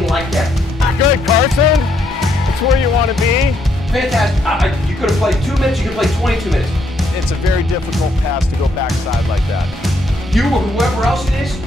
like that. Good, Carson. It's where you want to be. Fantastic. I, I, you could have played two minutes, you could have played 22 minutes. It's a very difficult pass to go backside like that. You or whoever else it is,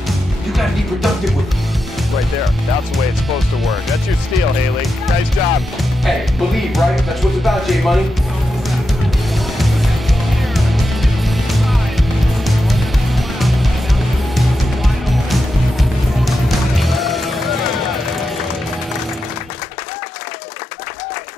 you got to be productive with it. Right there. That's the way it's supposed to work. That's your steal, Haley. Nice job. Hey, believe, right? That's what it's about, J Money.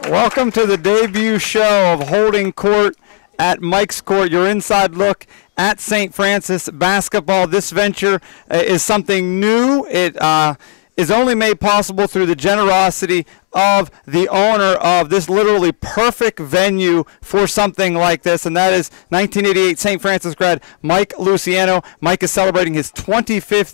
Welcome to the debut show of Holding Court at Mike's Court, your inside look at St. Francis basketball. This venture uh, is something new. It uh, is only made possible through the generosity of the owner of this literally perfect venue for something like this, and that is 1988 St. Francis grad Mike Luciano. Mike is celebrating his 25th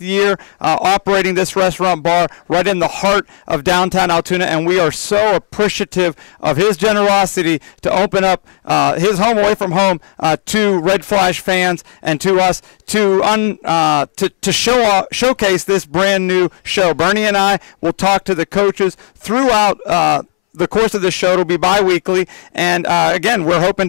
year uh, operating this restaurant bar right in the heart of downtown Altoona, and we are so appreciative of his generosity to open up uh, his home away from home uh, to Red Flash fans and to us to un, uh, to, to show uh, showcase this brand new show. Bernie and I will talk to the coaches throughout uh, the course of the show. It'll be bi-weekly. And uh, again, we're hoping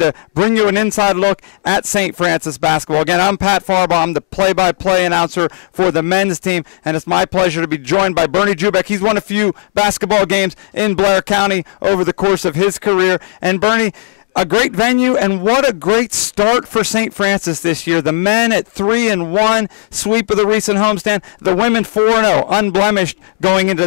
to bring you an inside look at St. Francis basketball. Again, I'm Pat Farbaugh. I'm the play-by-play announcer for the men's team. And it's my pleasure to be joined by Bernie Jubek. He's won a few basketball games in Blair County over the course of his career. And Bernie, a great venue and what a great start for St. Francis this year. The men at 3 and 1, sweep of the recent homestand, the women 4 and 0, unblemished going into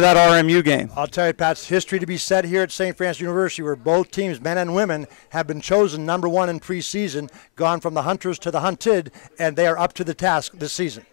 that RMU game. I'll tell you Pat's history to be set here at St. Francis University where both teams, men and women, have been chosen number 1 in preseason, gone from the hunters to the hunted and they are up to the task this season.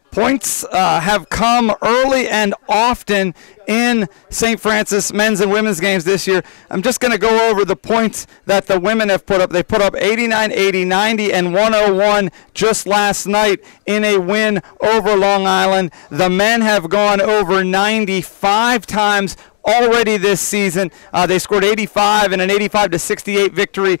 Points uh, have come early and often in St. Francis men's and women's games this year. I'm just going to go over the points that the women have put up. They put up 89, 80, 90, and 101 just last night in a win over Long Island. The men have gone over 95 times already this season. Uh, they scored 85 in an 85 to 68 victory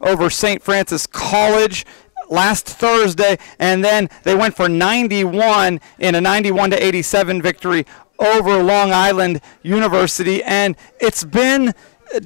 over St. Francis College last Thursday, and then they went for 91 in a 91 to 87 victory over Long Island University, and it's been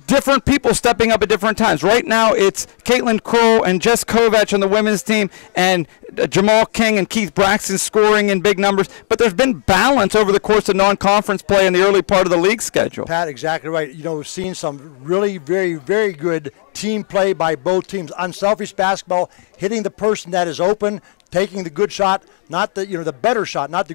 different people stepping up at different times. Right now, it's Caitlin Crow and Jess Kovatch on the women's team, and Jamaal King and Keith Braxton scoring in big numbers. But there's been balance over the course of non-conference play in the early part of the league schedule. Pat, exactly right. You know, we've seen some really very, very good team play by both teams. Unselfish basketball, hitting the person that is open, taking the good shot, not the you know the better shot, not the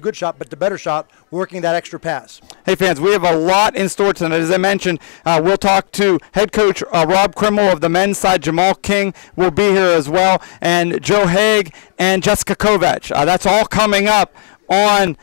good shot, but the better shot, working that extra pass. Hey fans, we have a lot in store tonight. As I mentioned, uh, we'll talk to head coach uh, Rob Krimmel of the men's side. Jamaal King will be here as well, and Joe Haigh and Jessica Kovatch. Uh, that's all coming up on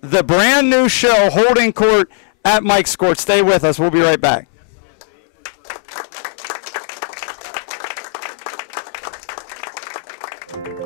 the brand new show, Holding Court at Mike's Court. Stay with us. We'll be right back.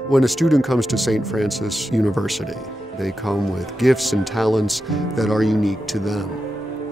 When a student comes to St. Francis University, they come with gifts and talents that are unique to them.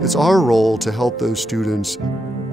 It's our role to help those students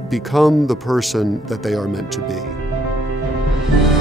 become the person that they are meant to be.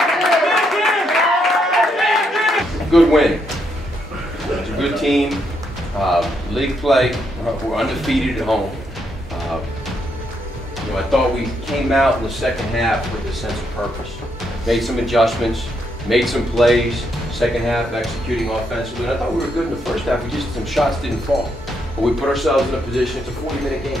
Some adjustments, made some plays. Second half executing offensively. And I thought we were good in the first half. We just some shots didn't fall. But we put ourselves in a position. It's a 40-minute game.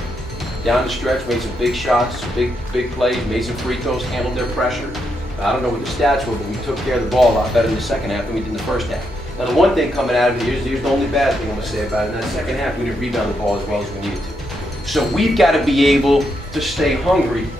Down the stretch, made some big shots, big big plays, made some free throws, handled their pressure. I don't know what the stats were, but we took care of the ball a lot better in the second half than we did in the first half. Now, the one thing coming out of here's, here's the only bad thing I'm going to say about it. In that second half, we didn't rebound the ball as well as we needed to. So we've got to be able to stay hungry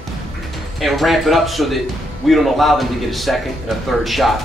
and ramp it up so that we don't allow them to get a second and a third shot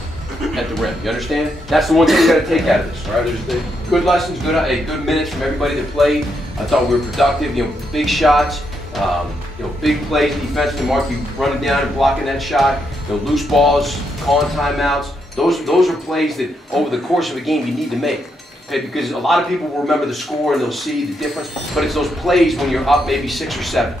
at the rim. You understand? That's the one thing we got to take out of this. Right, there's the good lessons, good good minutes from everybody that played. I thought we were productive. You know, big shots. Um, you know, big plays defensively. Mark, you running down and blocking that shot. You know, loose balls, calling timeouts. Those, those are plays that over the course of a game you need to make. Okay, because a lot of people will remember the score and they'll see the difference, but it's those plays when you're up maybe six or seven.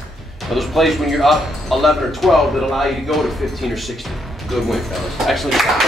Or those plays when you're up 11 or 12 that allow you to go to 15 or 16. Good win, fellas. Excellent job.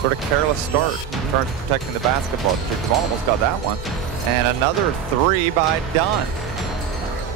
Sort of careless start in terms of protecting the basketball. Jamaal almost got that one. And another three by Dunn.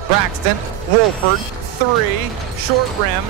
Braxton, Wolford, three, short rim.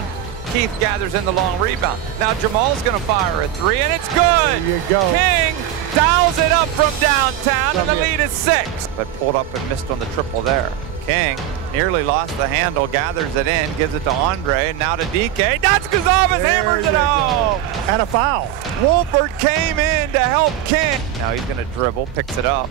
Keith gathers in the long rebound. Now Jamaal's going to fire a three, and it's good. There you go. King dials it up from downtown, and the lead is six. But pulled up and missed on the triple there. King nearly lost the handle, gathers it in, gives it to Andre, and now to DK. That's Gonzalez hammers it home. And a foul. Wolford came in to help King. Now he's going to dribble, picks it up.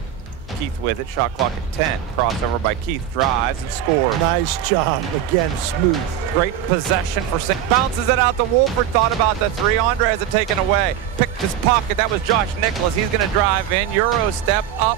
Keith with it, shot clock at 10. Crossover by Keith, drives and scores. Nice job. Again, smooth. Great possession for St. Bounces it out to Wolford, thought about the three. Andre has it taken away. Picked his pocket, that was Josh Nicholas. He's going to drive in, Euro step up,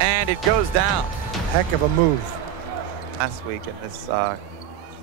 and it goes down. Heck of a move. Last week in this uh,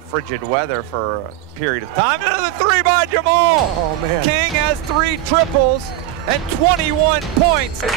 frigid weather for a period of time. Another three by Jamaal. Oh, man. King has three triples and 21 points. And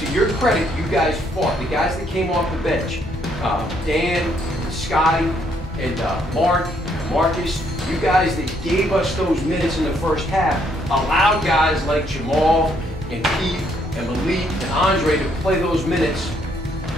to your credit, you guys fought. The guys that came off the bench, uh, Dan, Scotty, and uh, Mark, Marcus, you guys that gave us those minutes in the first half allowed guys like Jamaal and Keith and Malik and Andre to play those minutes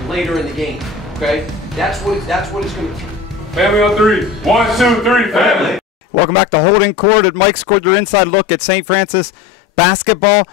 later in the game. Okay? That's what that's what it's gonna be. Family on three. One, two, three, family. Welcome back to Holding Court at Mike's Court, your inside look at St. Francis basketball.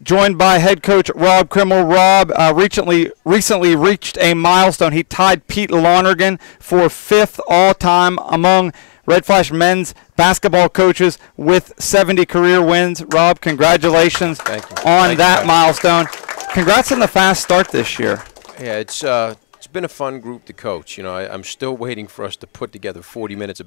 Joined by head coach Rob Krimmel. Rob uh, recently recently reached a milestone. He tied Pete Lonergan for fifth all-time among Red Flash men's basketball coaches with 70 career wins. Rob, congratulations you. on Thank that Mike. milestone. Congrats on the fast start this year. Yeah, it's uh, it's been a fun group to coach. You know, I, I'm still waiting for us to put together 40 minutes of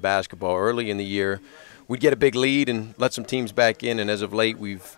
basketball. Early in the year, we'd get a big lead and let some teams back in, and as of late, we've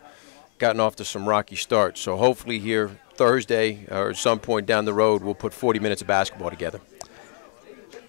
gotten off to some rocky starts. So hopefully here Thursday or at some point down the road, we'll put 40 minutes of basketball together.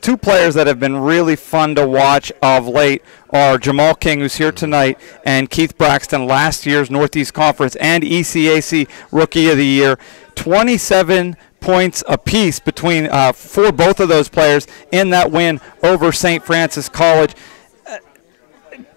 two players that have been really fun to watch of late are Jamaal King, who's here tonight, and Keith Braxton, last year's Northeast Conference and ECAC Rookie of the Year. 27 points apiece between uh, for both of those players in that win over St. Francis College.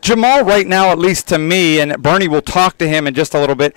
Jamaal, right now, at least to me, and Bernie will talk to him in just a little bit.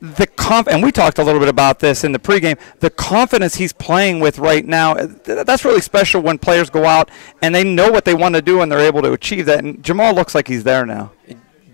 The conf- and we talked a little bit about this in the pregame. The confidence he's playing with right now, uh, th- that's really special when players go out and they know what they want to do and they're able to achieve that. And Jamaal looks like he's there now.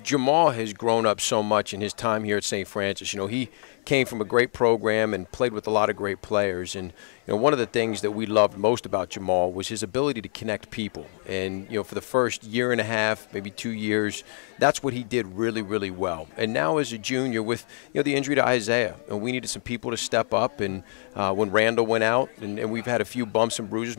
Jamaal has grown up so much in his time here at St. Francis. You know, he came from a great program and played with a lot of great players. And you know, one of the things that we loved most about Jamaal was his ability to connect people. And you know, for the first year and a half, maybe two years, that's what he did really, really well. And now as a junior, with you know the injury to Isaiah, and we needed some people to step up. And uh, when Randall went out, and, and we've had a few bumps and bruises,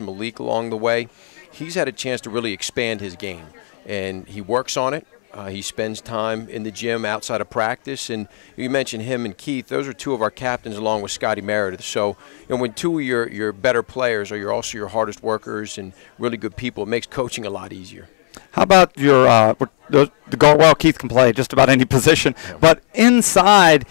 Malik along the way, he's had a chance to really expand his game, and he works on it. Uh, he spends time in the gym outside of practice, and you mentioned him and Keith. Those are two of our captains, along with Scotty Meredith. So, you know, when two of your your better players are you're also your hardest workers and really good people, it makes coaching a lot easier. How about your uh, the, the guard? Well, Keith can play just about any position, but inside,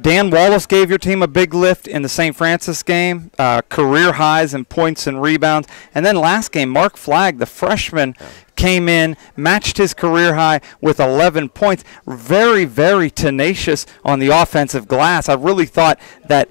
Dan Wallace gave your team a big lift in the St. Francis game, uh, career highs in points and rebounds, and then last game, Mark Flagg, the freshman, came in, matched his career high with 11 points. Very, very tenacious on the offensive glass. I really thought that.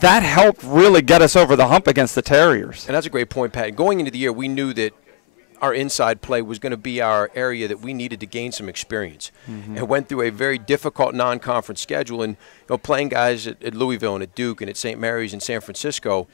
That helped really get us over the hump against the Terriers. And that's a great point, Pat. Going into the year, we knew that our inside play was going to be our area that we needed to gain some experience, mm-hmm. and went through a very difficult non-conference schedule. And you know, playing guys at, at Louisville and at Duke and at St. Mary's and San Francisco,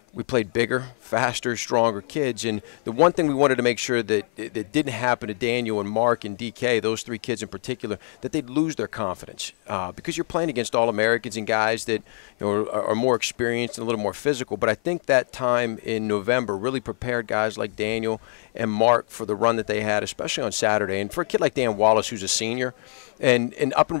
we played bigger, faster, stronger kids. And the one thing we wanted to make sure that that didn't happen to Daniel and Mark and DK, those three kids in particular, that they'd lose their confidence uh, because you're playing against all Americans and guys that you know are, are more experienced and a little more physical. But I think that time in November really prepared guys like Daniel and Mark for the run that they had, especially on Saturday. And for a kid like Dan Wallace, who's a senior, and and up and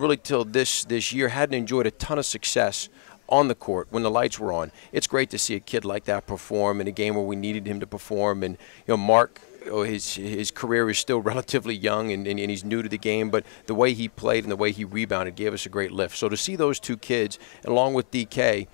really till this this year hadn't enjoyed a ton of success on the court when the lights were on. It's great to see a kid like that perform in a game where we needed him to perform. And you know, Mark oh, his his career is still relatively young and, and, and, he's new to the game, but the way he played and the way he rebounded gave us a great lift. So to see those two kids, along with DK,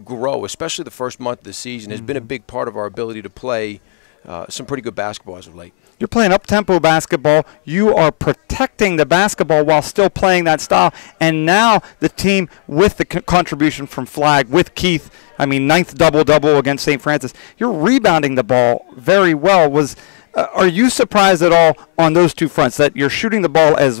grow, especially the first month of the season, has mm-hmm. been a mm-hmm. big part of our ability to play uh, some pretty good basketball as of late. You're playing up tempo basketball. You are protecting the basketball while still playing that style. And now the team, with the contribution from Flagg, with Keith, I mean, ninth double double against St. Francis, you're rebounding the ball very well. Was uh, are you surprised at all on those two fronts that you're shooting the ball as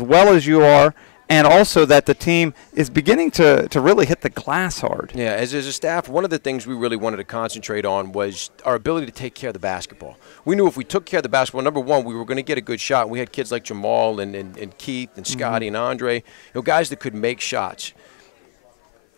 well as you are? And also that the team is beginning to, to really hit the glass hard. Yeah, as, as a staff, one of the things we really wanted to concentrate on was our ability to take care of the basketball. We knew if we took care of the basketball, number one, we were going to get a good shot. We had kids like Jamaal and, and, and Keith and Scotty mm-hmm. and Andre, you know, guys that could make shots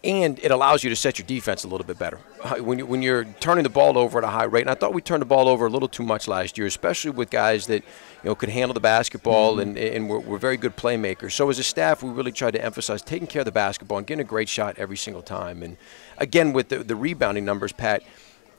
and it allows you to set your defense a little bit better when, you, when you're turning the ball over at a high rate. And I thought we turned the ball over a little too much last year, especially with guys that you know could handle the basketball mm-hmm. and, and were, were, very good playmakers. So as a staff, we really tried to emphasize taking care of the basketball and getting a great shot every single time. And again, with the, the rebounding numbers, Pat,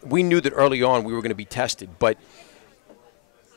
we knew that early on we were going to be tested, but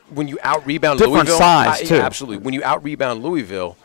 when you out rebound Different Louisville, size I, too. absolutely. When you out rebound Louisville,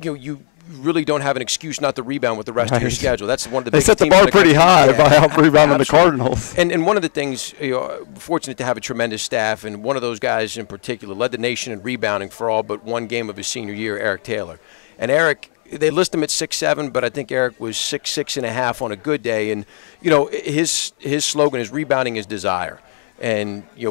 you know you really don't have an excuse not to rebound with the rest right. of your schedule. That's one of the they set the bar pretty high yeah. by out rebounding the Cardinals. And and one of the things, you know, fortunate to have a tremendous staff, and one of those guys in particular led the nation in rebounding for all but one game of his senior year, Eric Taylor. And Eric, they list him at six seven, but I think Eric was six six and a half on a good day. And you know, his his slogan is rebounding is desire. And you know,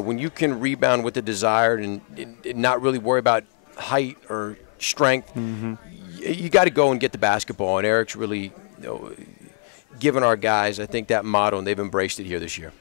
when you can rebound with the desire and, and not really worry about height or strength, mm-hmm you got to go and get the basketball. And Eric's really you know, given our guys, I think, that motto, and they've embraced it here this year.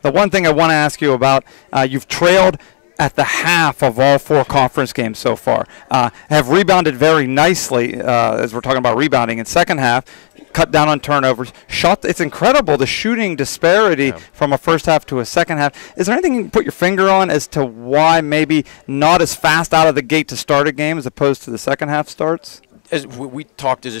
The one thing I want to ask you about, uh, you've trailed at the half of all four conference games so far. Uh, have rebounded very nicely uh, as we're talking about rebounding in second half cut down on turnovers. Shot. It's incredible the shooting disparity yeah. from a first half to a second half. Is there anything you can put your finger on as to why maybe not as fast out of the gate to start a game as opposed to the second half starts? As we talked as a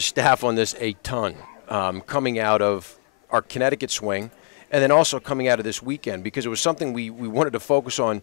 staff on this a ton, um, coming out of our Connecticut swing, and then also coming out of this weekend because it was something we, we wanted to focus on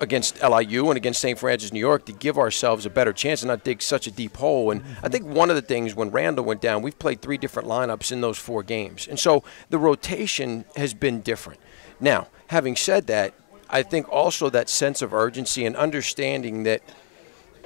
against LIU and against St. Francis, New York, to give ourselves a better chance and not dig such a deep hole. And I think one of the things when Randall went down, we've played three different lineups in those four games. And so the rotation has been different. Now, having said that, I think also that sense of urgency and understanding that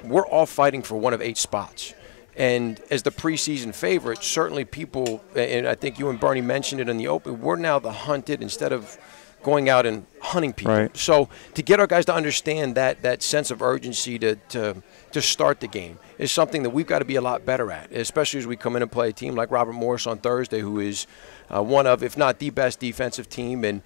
we're all fighting for one of eight spots. And as the preseason favorite, certainly people, and I think you and Bernie mentioned it in the open, we're now the hunted instead of – going out and hunting people. Right. So to get our guys to understand that that sense of urgency to, to to start the game is something that we've got to be a lot better at, especially as we come in and play a team like Robert Morris on Thursday, who is uh, one of, if not the best defensive team. And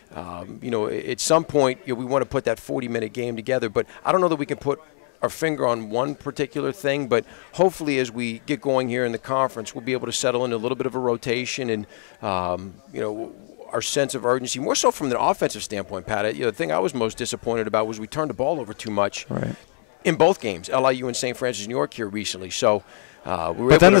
um, you know, at some point, you know, we want to put that 40-minute game together. But I don't know that we can put our finger on one particular thing, but hopefully as we get going here in the conference, we'll be able to settle into a little bit of a rotation and, um, you know, our sense of urgency, more so from the offensive standpoint, Pat. You know, the thing I was most disappointed about was we turned the ball over too much right. in both games, LIU and St. Francis, New York here recently. So. Uh, we but then the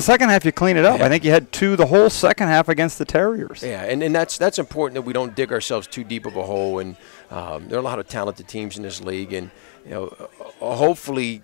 second half, you clean it up. Yeah. I think you had two the whole second half against the Terriers. Yeah, and, and that's that's important that we don't dig ourselves too deep of a hole. And um, there are a lot of talented teams in this league, and you know, uh, hopefully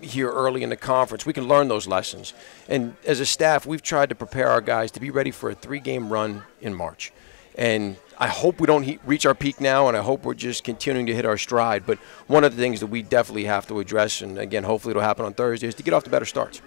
here early in the conference, we can learn those lessons. And as a staff, we've tried to prepare our guys to be ready for a three-game run in March. And I hope we don't he- reach our peak now, and I hope we're just continuing to hit our stride. But one of the things that we definitely have to address, and again, hopefully it'll happen on Thursday, is to get off to better starts.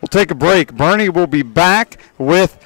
We'll take a break. Bernie will be back with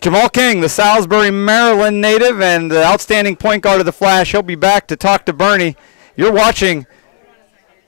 Jamaal King, the Salisbury, Maryland native and the outstanding point guard of the Flash. He'll be back to talk to Bernie. You're watching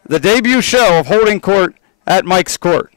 the debut show of Holding Court at Mike's Court.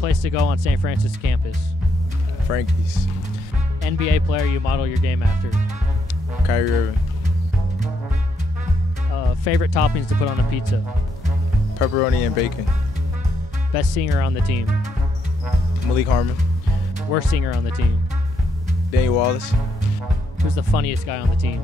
Place to go on St. Francis campus? Frankie's. NBA player you model your game after? Kyrie Irving. Uh, favorite toppings to put on a pizza? Pepperoni and bacon. Best singer on the team? Malik Harmon. Worst singer on the team? Danny Wallace. Who's the funniest guy on the team?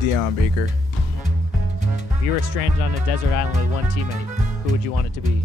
Dion Baker. If you were stranded on a desert island with one teammate, who would you want it to be?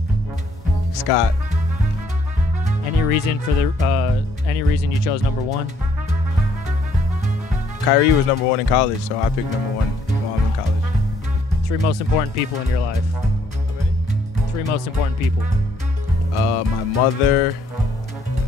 Scott. Any reason for the uh, any reason you chose number one? Kyrie was number one in college, so I picked number one while I'm in college. Three most important people in your life. How many? Three most important people. Uh, my mother,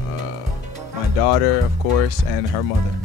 uh, my daughter, of course, and her mother.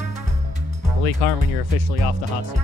Malik Harmon, you're officially off the hot seat.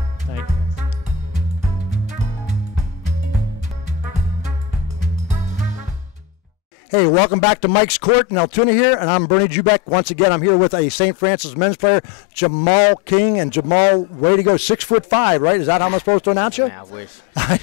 Hey, welcome back to Mike's Court in Altoona here, and I'm Bernie Jubeck. Once again, I'm here with a St. Francis men's player, Jamaal King, and Jamaal, way to go, six foot five, right? Is that how I'm supposed to announce you? I wish.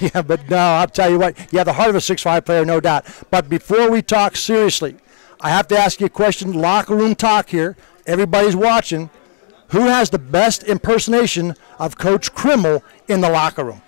yeah, but no, I'll tell you what, you have the heart of a six-five player, no doubt. But before we talk seriously, I have to ask you a question. Locker room talk here. Everybody's watching. Who has the best impersonation of Coach Krimmel in the locker room?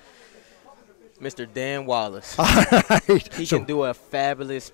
Mr. Dan Wallace. All right. He So- can do a fabulous,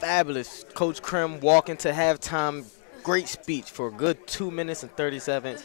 fabulous Coach Krim walk into halftime. Great speech for a good two minutes and 30 seconds.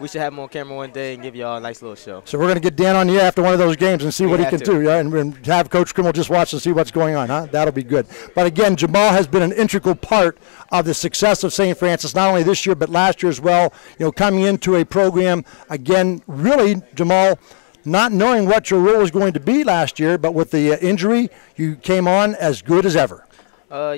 We should have him on camera one day and give y'all a nice little show. So we're going to get Dan on you after one of those games and see We what he can to. do, yeah, and, and have Coach Krimmel just watch and see what's going on, huh? That'll be good. But again, Jamaal has been an integral part of the success of St. Francis, not only this year but last year as well. You know, coming into a program again, really, Jamaal, not knowing what your role was going to be last year, but with the uh, injury, you came on as good as ever. Uh,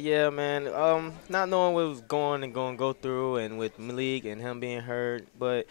yeah, man. Um, not knowing what was going and going to go through, and with Malik and him being hurt, but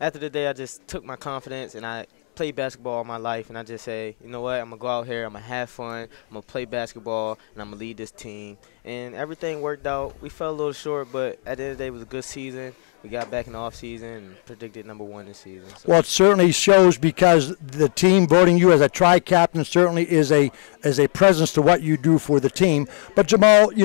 after the day, I just took my confidence and I played basketball all my life, and I just say, you know what, I'm gonna go out here, I'm gonna have fun, I'm gonna play basketball, and I'm gonna lead this team, and everything worked out. We fell a little short, but at the end of the day, it was a good season. We got back in the off season and predicted number one this season. So. Well, it certainly shows because the team voting you as a tri-captain certainly is a is a presence to what you do for the team. But Jamaal, you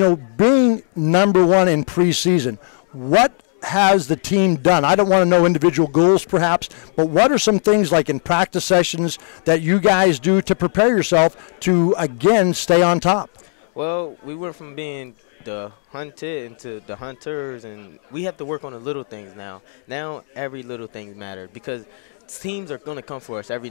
know, being number one in preseason, what has the team done? I don't want to know individual goals, perhaps, but what are some things like in practice sessions that you guys do to prepare yourself to again stay on top? Well, we went from being the hunted into the hunters, and we have to work on the little things now. Now every little thing matters because teams are going to come for us every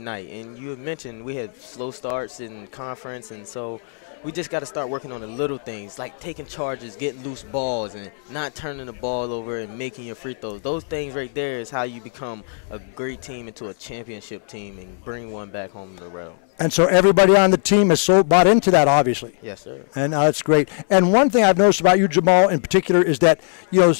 night. And you mentioned we had slow starts in conference, and so we just got to start working on the little things like taking charges, getting loose balls, and not turning the ball over and making your free throws. Those things right there is how you become a great team into a championship team and bring one back home to the rail. And so everybody on the team is so bought into that, obviously. Yes, sir. And uh, that's great. And one thing I've noticed about you, Jamaal, in particular, is that you know,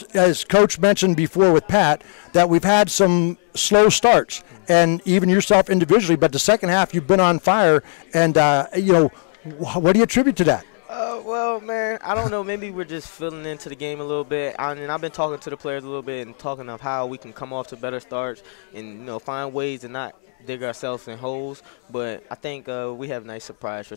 as- Coach mentioned before with Pat, that we've had some slow starts, and even yourself individually. But the second half, you've been on fire. And uh, you know, what do you attribute to that? Uh, well, man, I don't know. Maybe we're just filling into the game a little bit. I mean, I've been talking to the players a little bit and talking of how we can come off to better starts and you know find ways to not dig ourselves in holes. But I think uh, we have a nice surprise for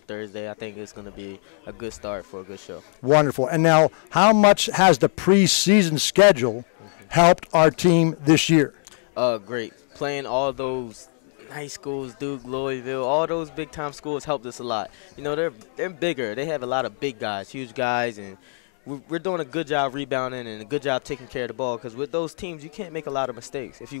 Thursday. I think it's going to be a good start for a good show. Wonderful. And now, how much has the preseason schedule helped our team this year? Uh, great. Playing all those nice schools, Duke, Louisville, all those big time schools helped us a lot. You know, they're they're bigger. They have a lot of big guys, huge guys, and we're, doing a good job rebounding and a good job taking care of the ball. Because with those teams, you can't make a lot of mistakes. If you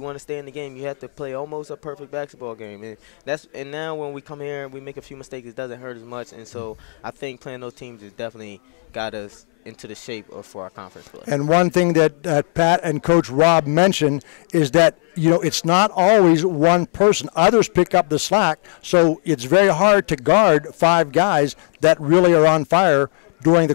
want to stay in the game, you have to play almost a perfect basketball game. And that's and now when we come here and we make a few mistakes, it doesn't hurt as much. And so I think playing those teams has definitely got us into the shape of for our conference play. And one thing that uh, Pat and Coach Rob mentioned is that you know it's not always one person. Others pick up the slack, so it's very hard to guard five guys that really are on fire during the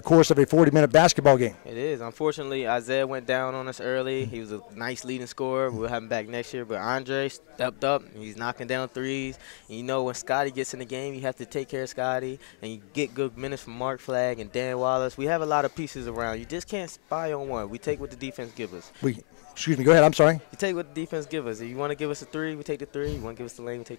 course of a 40-minute basketball game. It is. Unfortunately, Isaiah went down on us early. He was a nice leading scorer. We'll have him back next year. But Andre stepped up. He's knocking down threes. And you know, when Scotty gets in the game, you have to take care of Scotty. And you get good minutes from Mark Flagg and Dan Wallace. We have a lot of pieces around. You just can't spy on one. We take what the defense gives us. We, excuse me, go ahead. I'm sorry. You take what the defense gives us. If you want to give us a three, we take the three. You want to give us the lane, we take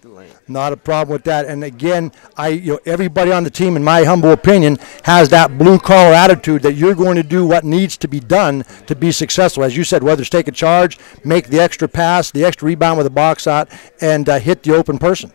the lane. Not a problem with that. And again, I you know everybody on the team, in my humble opinion, has that blue collar attitude that you're going to do what needs to be done to be successful. As you said, whether it's take a charge, make the extra pass, the extra rebound with a box out, and uh, hit the open person.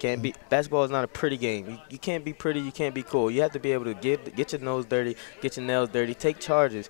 Can't be basketball is not a pretty game. You, you can't be pretty. You can't be cool. You have to be able to get get your nose dirty, get your nails dirty, take charges.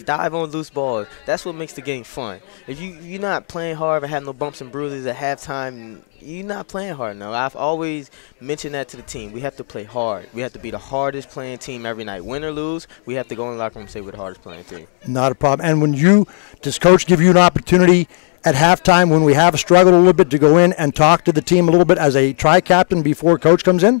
Dive on loose balls. That's what makes the game fun. If you you're not playing hard and have no bumps and bruises at halftime, you're not playing hard enough. I've always mentioned that to the team. We have to play hard. We have to be the hardest playing team every night. Win or lose, we have to go in the locker room and say we're the hardest playing team. Not a problem. And when you, does coach give you an opportunity at halftime when we have struggled a little bit to go in and talk to the team a little bit as a tri captain before coach comes in?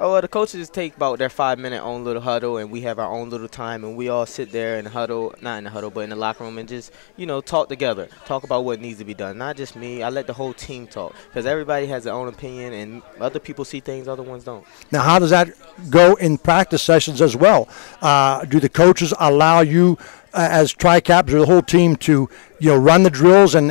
Oh, well, the coaches take about their five minute own little huddle, and we have our own little time, and we all sit there and huddle, not in the huddle, but in the locker room, and just you know talk together, talk about what needs to be done. Not just me. I let the whole team talk because everybody has their own opinion, and other people see things other ones don't. Now, how does that go in practice sessions as well? Uh, do the coaches allow you? Uh, as tri-caps or the whole team to you know run the drills and,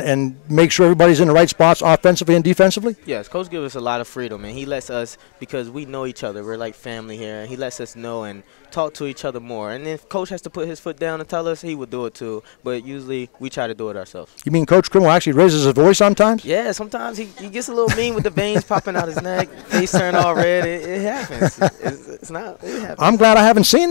and make sure everybody's in the right spots offensively and defensively? Yes, coach gives us a lot of freedom and he lets us because we know each other. We're like family here and he lets us know and talk to each other more. And if coach has to put his foot down and tell us, he would do it too. But usually we try to do it ourselves. You mean Coach Krimmel actually raises his voice sometimes? Yeah, sometimes he, he gets a little mean with the veins popping out his neck, face turned all red. It, it happens. It's, it's, not. It happens. I'm glad I haven't seen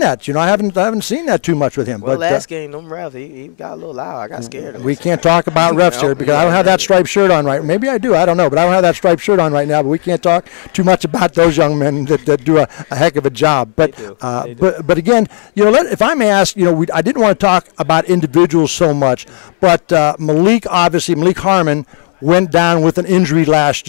that. You know, I haven't I haven't seen that too much with him. Well, but, last uh, game, them refs, he, he got a little loud. I got scared. We can't talk about refs here because I don't have that striped shirt on right. Maybe I do. I don't know, but I don't have that striped shirt on right now. But we can't talk too much about those young men that, that do a, a heck of a job. But uh, but but again, you know, let, if I may ask, you know, we, I didn't want to talk about individuals so much, but uh, Malik obviously Malik Harmon went down with an injury last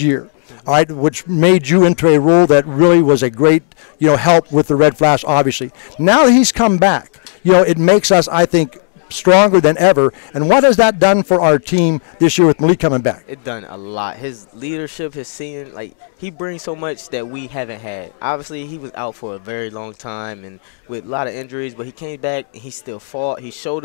year. All right, which made you into a role that really was a great, you know, help with the Red Flash. Obviously, now that he's come back, you know, it makes us, I think, stronger than ever. And what has that done for our team this year with Malik coming back? It done a lot. His leadership, his seeing, like he brings so much that we haven't had. Obviously, he was out for a very long time and with a lot of injuries, but he came back and he still fought. He showed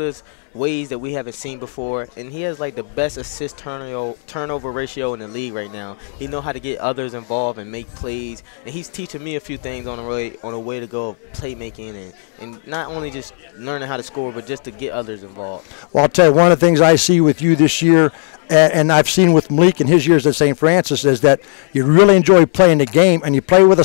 us ways that we haven't seen before, and he has like the best assist turnover turnover ratio in the league right now. He know how to get others involved and make plays, and he's teaching me a few things on the way on the way to go playmaking and and not only just learning how to score, but just to get others involved. Well, I'll tell you one of the things I see with you this year and I've seen with Malik in his years at St. Francis is that you really enjoy playing the game and you play with a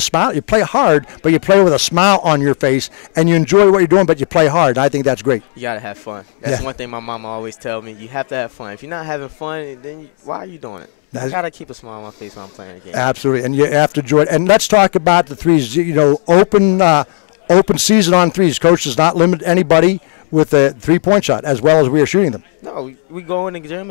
smile. You play hard, but you play with a smile on your face and you enjoy what you're doing, but you play hard. And I think that's great. You gotta have fun. That's Yeah. one thing my mama always tell me. You have to have fun. If you're not having fun, then you, why are you doing it? I gotta keep a smile on my face when I'm playing the game. Absolutely, and you have to enjoy it. And let's talk about the threes. You know, open uh, open season on threes. Coach does not limit anybody with a three-point shot as well as we are shooting them. No, we, we go in the gym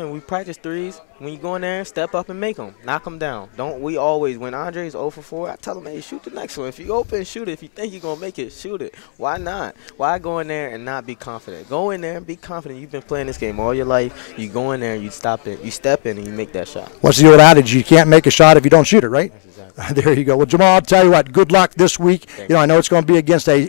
and we practice threes. When you go in there, step up and make them, knock them down. Don't we always when Andre's 0 for 4, I tell him, hey, shoot the next one. If you open, shoot it. If you think you're gonna make it, shoot it. Why not? Why go in there and not be confident? Go in there and be confident. You've been playing this game all your life. You go in there, you stop it, you step in, and you make that shot. What's the old adage? You can't make a shot if you don't shoot it, right? There you go. Well, Jamaal, I'll tell you what. Good luck this week. You know, I know it's going to be against a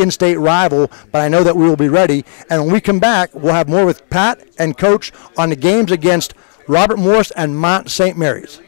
in-state rival, but I know that we will be ready. And when we come back, we'll have more with Pat and Coach on the games against Robert Morris and Mount St. Mary's.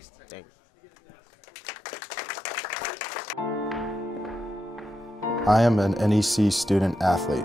I am an NEC student athlete.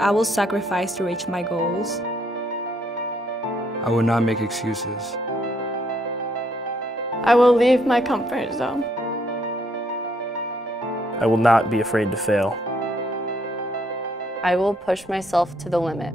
I will sacrifice to reach my goals. I will not make excuses. I will leave my comfort zone. I will not be afraid to fail. I will push myself to the limit.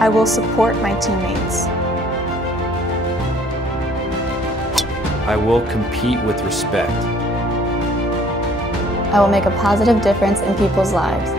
I will support my teammates. I will compete with respect. I will make a positive difference in people's lives.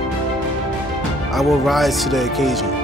I will rise to the occasion.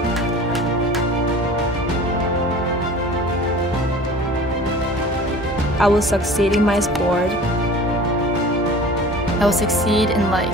I will succeed in my sport. I will succeed in life.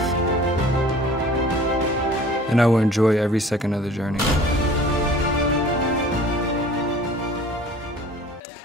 And I will enjoy every second of the journey.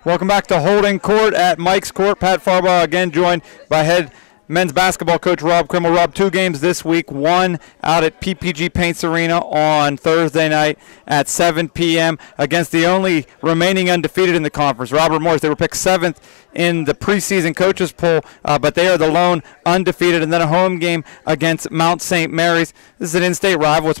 Welcome back to Holding Court at Mike's Court. Pat Farbaugh again joined by head men's basketball coach Rob Krimmel. Rob, two games this week. One out at PPG Paints Arena on Thursday night at 7 p.m. against the only remaining undefeated in the conference, Robert Morris. They were picked seventh in the preseason coaches poll, uh, but they are the lone undefeated. And then a home game against Mount St. Mary's. This is an in-state rival. It's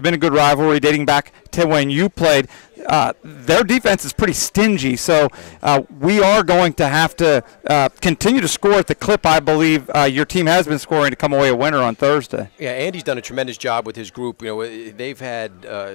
been a good rivalry dating back to when you played. Uh, their defense is pretty stingy. So uh, we are going to have to uh, continue to score at the clip I believe uh, your team has been scoring to come away a winner on Thursday. Yeah, Andy's done a tremendous job with his group. You know, they've had uh,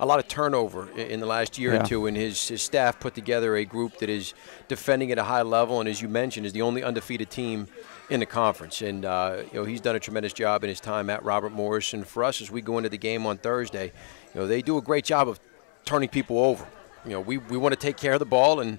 a lot of turnover in the last year Yeah. or two, and his, his staff put together a group that is defending at a high level, and as you mentioned, is the only undefeated team in the conference. And uh, you know, he's done a tremendous job in his time at Robert Morris. And for us, as we go into the game on Thursday, you know, they do a great job of turning people over. You know, we, we want to take care of the ball, and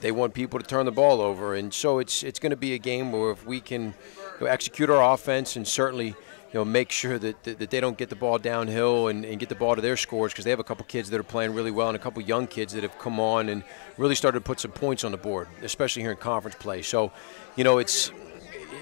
they want people to turn the ball over. And so it's it's going to be a game where if we can you know, execute our offense and certainly you know make sure that, that, that they don't get the ball downhill and, and get the ball to their scores because they have a couple kids that are playing really well and a couple young kids that have come on and really started to put some points on the board, especially here in conference play. So, you know, it's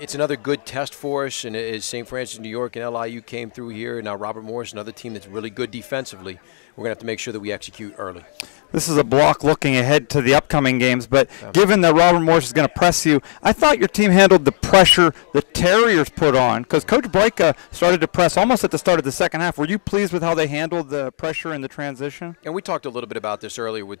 it's another good test for us. And as St. Francis, New York, and LIU came through here, and now Robert Morris, another team that's really good defensively, we're going to have to make sure that we execute early. This is a block looking ahead to the upcoming games, but given that Robert Morris is going to press you, I thought your team handled the pressure the Terriers put on because Coach Braica started to press almost at the start of the second half. Were you pleased with how they handled the pressure in the transition? And we talked a little bit about this earlier with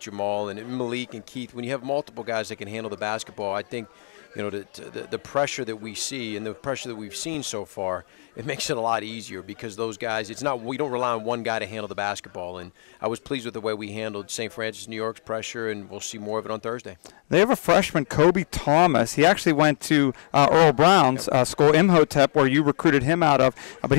Jamaal and Malik and Keith. When you have multiple guys that can handle the basketball, I think you know the, the, the pressure that we see and the pressure that we've seen so far, it makes it a lot easier because those guys. It's not we don't rely on one guy to handle the basketball. And I was pleased with the way we handled St. Francis, New York's pressure, and we'll see more of it on Thursday. They have a freshman, Kobe Thomas. He actually went to uh, Earl Brown's uh, school, Imhotep, where you recruited him out of. But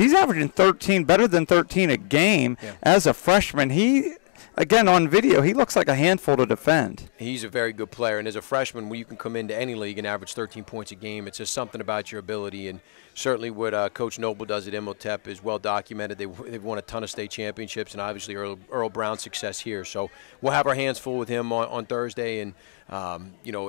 he's averaging 13, better than 13 a game as a freshman. He, again, on video, he looks like a handful to defend. He's a very good player, and as a freshman, when you can come into any league and average 13 points a game, it's just something about your ability. And certainly, what uh, Coach Noble does at Imhotep is well documented. They, they've won a ton of state championships, and obviously Earl, Earl Brown's success here. So we'll have our hands full with him on, on Thursday, and um, you know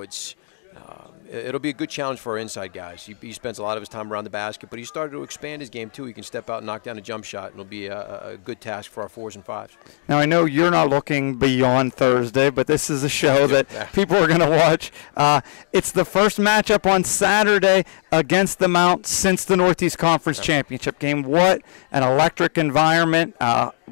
it's. Uh, it'll be a good challenge for our inside guys. He, he, spends a lot of his time around the basket, but he started to expand his game too. He can step out and knock down a jump shot, and it'll be a, a good task for our fours and fives. Now, I know you're not looking beyond Thursday, but this is a show that people are going to watch. Uh, it's the first matchup on Saturday against the Mount since the Northeast Conference Championship game. What an electric environment. Uh,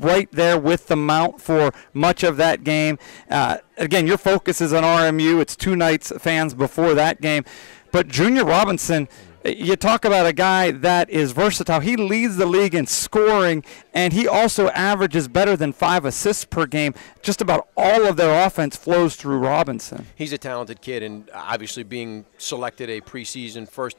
right there with the Mount for much of that game. Uh, again, your focus is on RMU. It's two nights fans before that game. But Junior Robinson, you talk about a guy that is versatile. He leads the league in scoring, and he also averages better than five assists per game. Just about all of their offense flows through Robinson. He's a talented kid, and obviously being selected a preseason first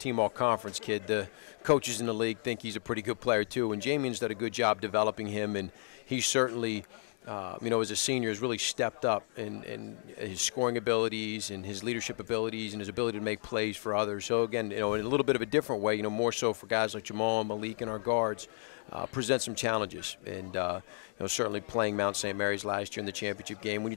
team all conference kid, the coaches in the league think he's a pretty good player too. And Jamion's done a good job developing him, and he's certainly. Uh, you know, as a senior, has really stepped up in, in his scoring abilities and his leadership abilities and his ability to make plays for others. So again, you know, in a little bit of a different way, you know, more so for guys like Jamaal and Malik and our guards, uh, present some challenges. And uh, you know, certainly playing Mount St. Mary's last year in the championship game. When you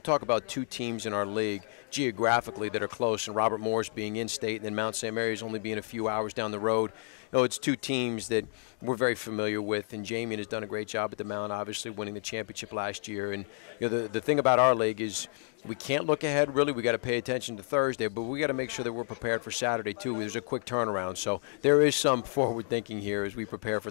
talk about two teams in our league geographically that are close, and Robert Morris being in state, and then Mount St. Mary's only being a few hours down the road, you know, it's two teams that we're very familiar with, and Jamion has done a great job at the mound, obviously winning the championship last year. And you know, the the thing about our league is we can't look ahead really. We got to pay attention to Thursday, but we got to make sure that we're prepared for Saturday too. There's a quick turnaround, so there is some forward thinking here as we prepare for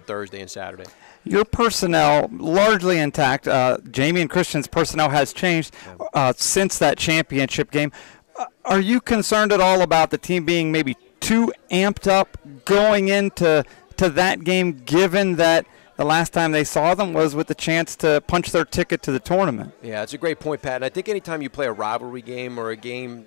Thursday and Saturday. Your personnel largely intact. Uh, Jamion Christian's personnel has changed uh, since that championship game. Uh, are you concerned at all about the team being maybe too amped up going into to that game, given that the last time they saw them was with the chance to punch their ticket to the tournament? Yeah, it's a great point, Pat. And I think anytime you play a rivalry game or a game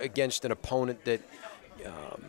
against an opponent that, um,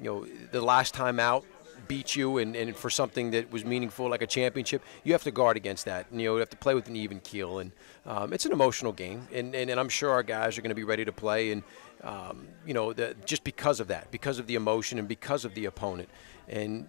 you know, the last time out beat you and, and for something that was meaningful like a championship, you have to guard against that. And, you know, you have to play with an even keel. And um, it's an emotional game. And, and, and I'm sure our guys are going to be ready to play. And, um, you know, the, just because of that, because of the emotion and because of the opponent. And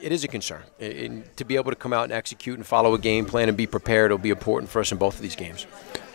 it is a concern. And to be able to come out and execute and follow a game plan and be prepared will be important for us in both of these games.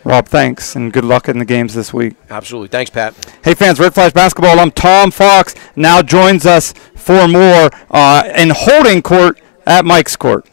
Rob, thanks, and good luck in the games this week. Absolutely. Thanks, Pat. Hey, fans, Red Flash Basketball alum Tom Fox now joins us for more uh, in holding court at Mike's Court.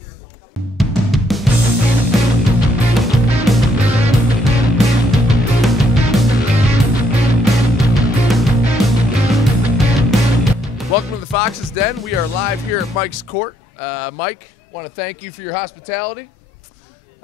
Fox's Den. We are live here at Mike's Court. Uh, Mike, want to thank you for your hospitality.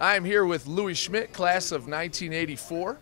I'm here with Louis Schmidt, class of 1984.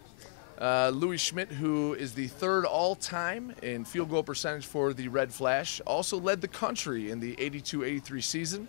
Uh, Louis Schmidt, who is the third all time in field goal percentage for the Red Flash, also led the country in the 82 83 season.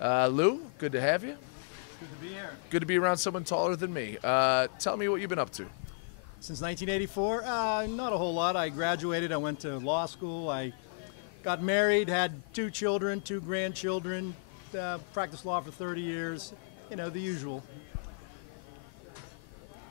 Uh, Lou, good to have you. Good to be here. Good to be around someone taller than me. Uh, tell me what you've been up to. Since 1984, uh, not a whole lot. I graduated, I went to law school, I got married, had two children, two grandchildren, uh, practiced law for 30 years, you know, the usual.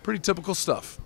Pretty typical stuff.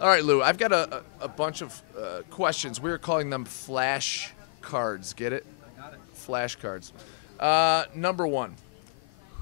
All right, Lou, I've got a, a, a bunch of uh, questions. We're calling them flash cards. Get it? Got it. Flash cards. Uh, number one,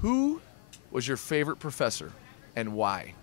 who was your favorite professor and why?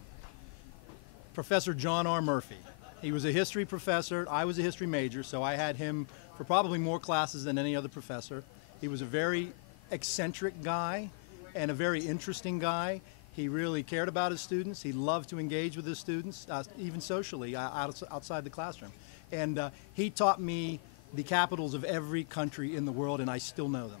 Professor John R. Murphy. He was a history professor. I was a history major, so I had him for probably more classes than any other professor. He was a very eccentric guy and a very interesting guy. He really cared about his students. He loved to engage with his students, uh, even socially, uh, outside the classroom. And uh, he taught me the capitals of every country in the world, and I still know them.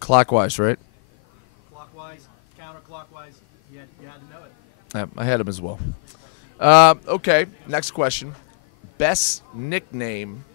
Clockwise, right? Clockwise, counterclockwise, you had, you had to know it. I had him as well. Uh, okay, next question. Best nickname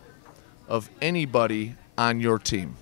of anybody on your team?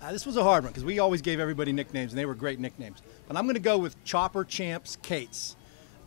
Uh, this was a hard one because we always gave everybody nicknames, and they were great nicknames. But I'm going to go with Chopper Champs Cates.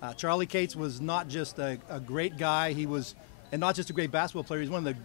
Uh, Charlie Cates was not just a, a, great guy; he was, and not just a great basketball player. He's one of the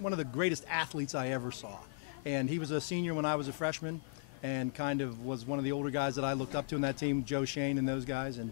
one of the greatest athletes I ever saw. And he was a senior when I was a freshman, and kind of was one of the older guys that I looked up to in that team, Joe Shane and those guys, and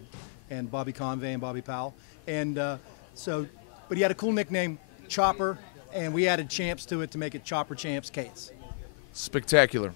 and Bobby Convey and Bobby Powell. And uh, so, but he had a cool nickname, Chopper, and we added champs to it to make it Chopper Champs Cates. Spectacular.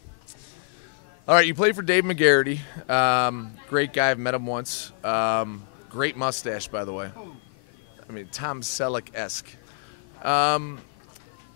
All right, you played for Dave Magarity. Um, great guy. I've met him once. Um, great mustache, by the way. I mean, Tom Selleck esque. Um,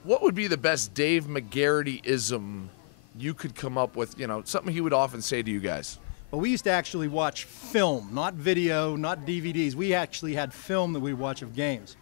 what would be the best Dave Magarity ism you could come up with? You know, something he would often say to you guys. Well, we used to actually watch film, not video, not DVDs. We actually had film that we watch of games.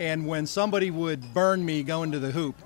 And when somebody would burn me going to the hoop,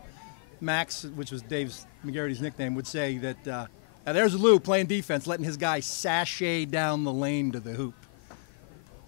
Max, which was Dave Magarity's nickname, would say that. Uh, now there's Lou playing defense, letting his guy sashay down the lane to the hoop.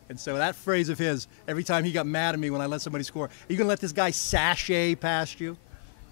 And so that phrase of his, every time he got mad at me when I let somebody score, are you going to let this guy sashay past you?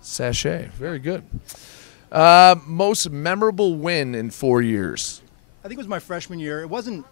Sashay. Very good. Uh, most memorable win in four years? I think it was my freshman year. It wasn't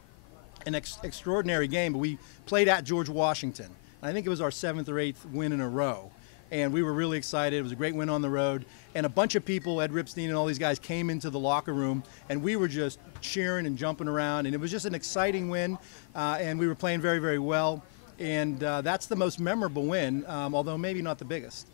an ex- extraordinary game, but we played at George Washington. I think it was our seventh or eighth win in a row and we were really excited. It was a great win on the road, and a bunch of people, Ed Ripstein and all these guys, came into the locker room, and we were just cheering and jumping around, and it was just an exciting win, uh, and we were playing very, very well, and uh, that's the most memorable win, um, although maybe not the biggest.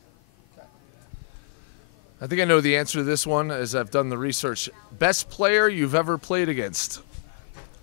I think I know the answer to this one as I've done the research. Best player you've ever played against?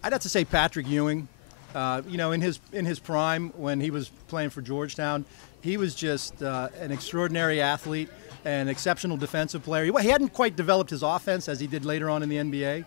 I'd have to say Patrick Ewing. Uh, you know, in his in his prime when he was playing for Georgetown, he was just uh, an extraordinary athlete, an exceptional defensive player. He, he, hadn't quite developed his offense as he did later on in the NBA,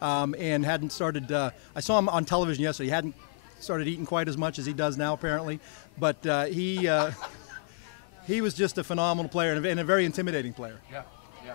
um, and hadn't started. Uh, I saw him on television yesterday. He hadn't started eating quite as much as he does now, apparently, but uh, he uh, he was just a phenomenal player and a, very intimidating player. Yeah, yeah.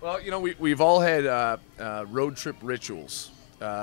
Well, you know, we, we've all had road trip rituals.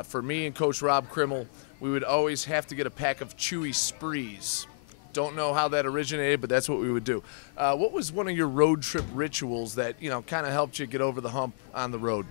for me and Coach Rob Krimmel, we would always have to get a pack of Chewy Sprees don't know how that originated, but that's what we would do. Uh, what was one of your road trip rituals that you know kind of helped you get over the hump on the road?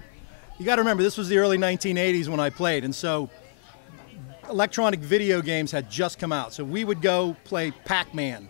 You got to remember, this was the early 1980s when I played, and so electronic video games had just come out. So we would go play Pac-Man.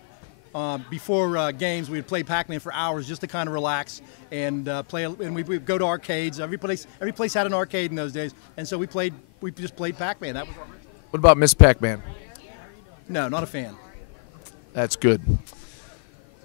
Uh, before uh, games, we would play Pac-Man for hours just to kind of relax and uh, play. And we would go to arcades. Every place, every place had an arcade in those days, and so we played. We just played Pac-Man. That was. What about Miss Pac-Man? No, not a fan. That's good.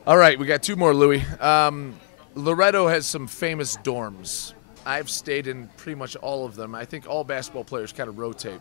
All right, we got two more, Louis. Um, Loretto has some famous dorms. I've stayed in pretty much all of them. I think all basketball players kind of rotate.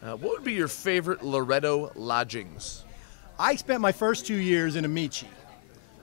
Uh, what would be your favorite Loretto lodgings? I spent my first two years in Amici.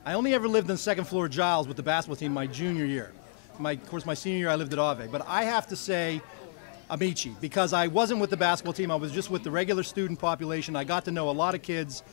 I only ever lived on second floor Giles with the basketball team my junior year. My, of course, my senior year I lived at Ave. But I have to say Amici because I wasn't with the basketball team. I was just with the regular student population. I got to know a lot of kids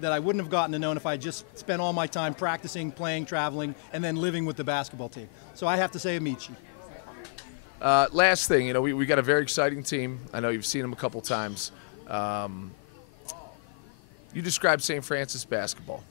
that I wouldn't have gotten to know if I just spent all my time practicing, playing, traveling, and then living with the basketball team. So I have to say Amici. Uh, last thing, you know, we, we got a very exciting team. I know you've seen them a couple times. Um, you described St. Francis basketball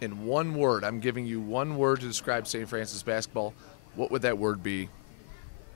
in one word. I'm giving you one word to describe St. Francis basketball. What would that word be?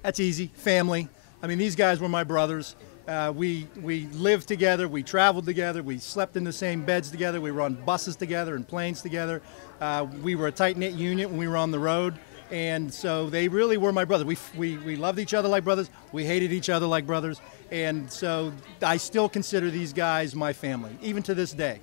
That's easy. Family. I mean, these guys were my brothers. Uh, we we lived together. We traveled together. We slept in the same beds together. We were on buses together and planes together. Uh, we were a tight knit unit when we were on the road, and so they really were my brothers. We, we we loved each other like brothers. We hated each other like brothers, and so I still consider these guys my family, even to this day.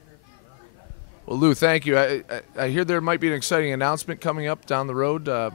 Well, Lou, thank you. I, I, I hear there might be an exciting announcement coming up down the road. Uh,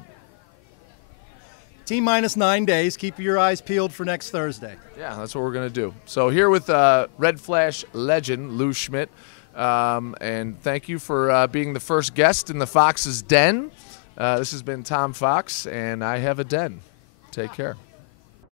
T minus nine days. Keep your eyes peeled for next Thursday. Yeah, that's what we're going to do. So, here with uh, Red Flash legend Lou Schmidt. Um, and thank you for uh, being the first guest in the Fox's Den. Uh, this has been Tom Fox, and I have a den. Take care.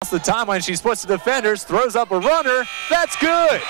That's The timeline, she splits the defenders, throws up a runner. That's good.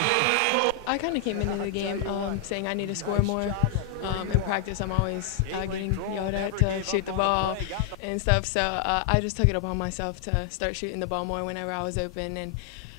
I kind of came into the game um, saying I need to score more. Um, in practice, I'm always uh, getting yelled at to shoot the ball and stuff. So uh, I just took it upon myself to start shooting the ball more whenever I was open and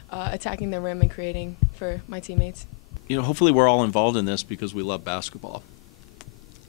uh, attacking the rim and creating for my teammates. You know, hopefully we're all involved in this because we love basketball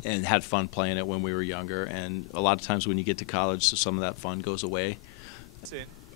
and had fun playing it when we were younger. And a lot of times when you get to college, so some of that fun goes away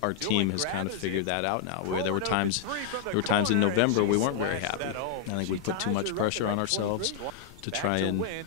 our team has kind of figured that out now. Where there were times, there were times in November we weren't very happy. I think we put too much pressure on ourselves to try and you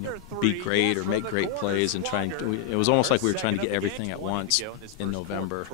know, be great or make great plays and try and. It was almost like we were trying to get everything at once in November,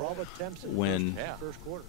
when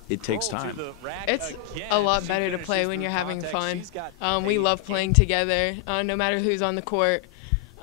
it takes time. It's a lot better to play when you're having fun. Um, we love playing together, uh, no matter who's on the court.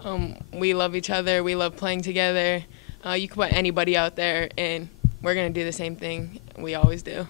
Um, we love each other. We love playing together. Uh, you can put anybody out there, and we're going to do the same thing we always do.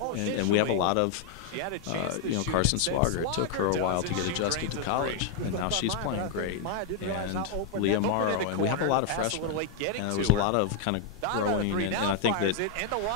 And, and, we have a lot of, uh, you know, Carson Swagger. It took her a while to get adjusted to college, and now she's playing great. And Leah Morrow, and we have a lot of freshmen. And there was a lot of kind of growing, and, and I think that, you know,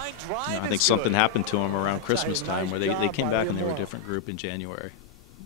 I think something happened to them around Christmas time where they, they came back and they were a different group in January,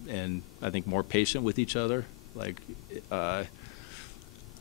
and I think more patient with each other, like. Uh,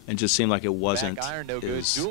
and just seemed like it wasn't as,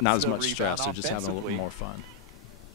not as much stress. They're just having a little more fun.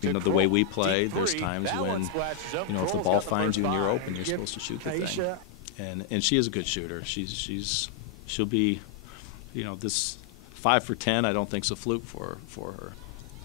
You know, the way we play, there's times when, you know, if the ball finds you and you're open, you're supposed to shoot the thing. And and she is a good shooter. She's she's she'll be, you know, this five for ten. I don't think's a fluke for for her.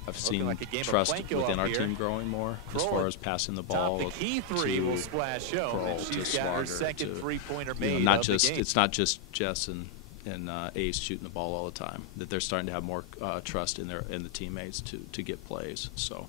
I've seen like trust within our here. team growing more as far as passing the ball the key three to will splash Kroll, to Swagger, to, you know, not just it's not just Jess and and uh, Ace shooting the ball all the time. That they're starting to have more uh, trust in their in the teammates to to get plays. So,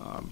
um,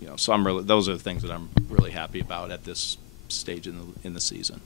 you know, so I'm really those are the things that I'm really happy about at this stage in the in the season.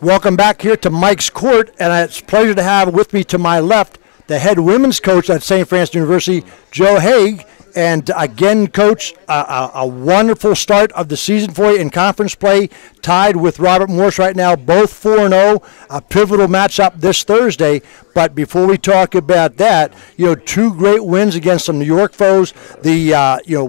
Welcome back here to Mike's Court, and it's a pleasure to have with me to my left the head women's coach at St. Francis University, Joe Haigh. And again, coach, a, a, a, wonderful start of the season for you in conference play, tied with Robert Morris right now, both 4 0. A pivotal matchup this Thursday. But before we talk about that, you know, two great wins against some New York foes. The uh, you know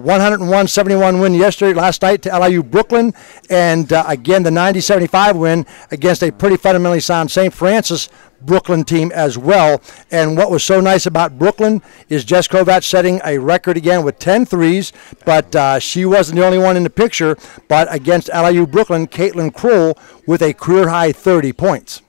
101-71 win yesterday, last night to LIU Brooklyn, and uh, again the 90-75 win against a pretty fundamentally sound St. Francis Brooklyn team as well. And what was so nice about Brooklyn is Jess Kovatch setting a record again with 10 threes, but uh, she wasn't the only one in the picture. But against LIU Brooklyn, Caitlin Kroll with a career high 30 points.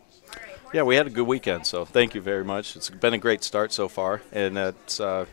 Yeah, we had a good weekend, so thank you very much. It's been a great start so far, and it's uh,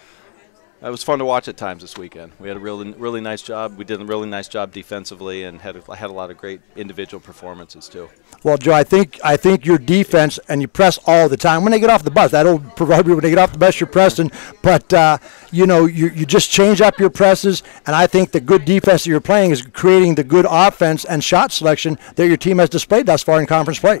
it was fun to watch at times this weekend. We had a really, really nice job. We did a really nice job defensively, and had a, had a lot of great individual performances too. Well, Joe, I think I think your defense and you press all the time. When they get off the bus, that old proverbial when they get off the bus, you're pressing. But uh, you know, you, you just change up your presses, and I think the good defense that you're playing is creating the good offense and shot selection that your team has displayed thus far in conference play.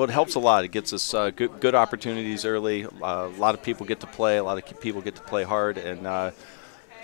Well, it helps a lot. It gets us uh, good, good opportunities early. Uh, a lot of people get to play. A lot of people get to play hard and uh,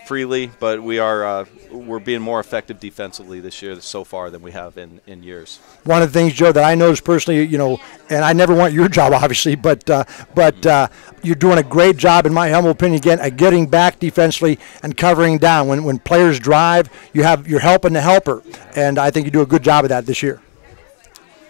freely. But we are uh, we're being more effective defensively this year so far than we have in, in years. One of the things, Joe, that I noticed personally, you know, and I never want your job, obviously, but uh, but uh, you're doing a great job, in my humble opinion, again, at getting back defensively and covering down. When when players drive, you have you're helping the helper, and I think you do a good job of that this year.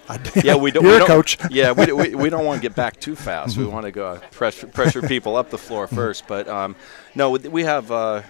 yeah, we don't. You're we don't, coach. yeah, we, we, we don't want to get back too fast. we want to go uh, pressure pressure people up the floor first. But um, no, we have. Uh,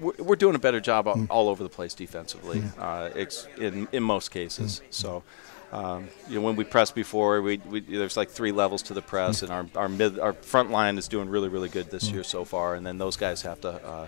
we're- doing a better job all, all over the place defensively, uh, ex- in in most cases. So. Um, you know, when we press before, we, we there's like three levels to the press, and our our mid our front line is doing really really good this year so far. And then those guys have to uh,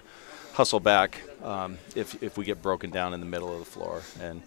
hustle back um, if if we get broken down in the middle of the floor. And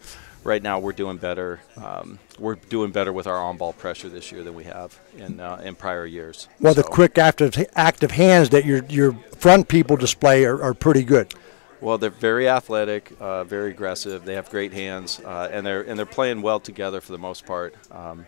right now we're doing better. Um, we're doing better with our on-ball pressure this year than we have in uh, in prior years. Well, the quick active active hands that your your front people display are, are pretty good. Well, they're very athletic, uh, very aggressive. They have great hands, uh, and they're and they're playing well together for the most part um,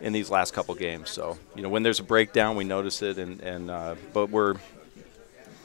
in these last couple games. So you know, when there's a breakdown, we notice it, and and uh, but we're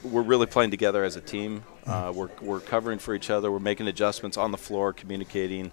we're really playing together as a team. Uh, we're we're covering for each other. We're making adjustments on the floor, communicating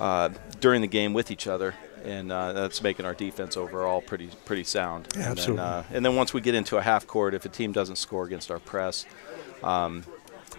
uh, during the game with each other. And uh, that's making our defense overall pretty pretty sound. Yeah, And absolutely. then, uh, and then once we get into a half court, if a team doesn't score against our press, um,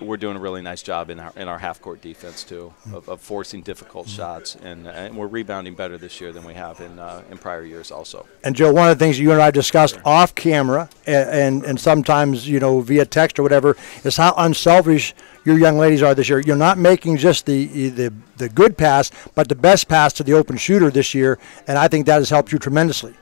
we're doing a really nice job in our in our half court defense too, of, of forcing difficult shots, and, and we're rebounding better this year than we have in uh, in prior years also. And Joe, one of the things you and I discussed off camera, and, and and sometimes you know via text or whatever, is how unselfish your young ladies are this year. You're not making just the the the good pass, but the best pass to the open shooter this year, and I think that has helped you tremendously.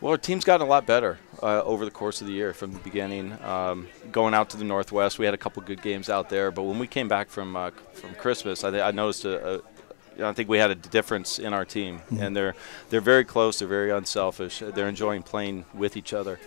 Well, our team's gotten a lot better uh, over the course of the year from the beginning. Um, going out to the Northwest, we had a couple good games out there, but when we came back from uh, from Christmas, I, th- I noticed a, a I think we had a difference in our team, and they're they're very close. They're very unselfish. They're enjoying playing with each other,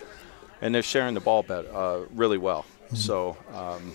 and they're sharing the ball bet, uh, really well. So. Um,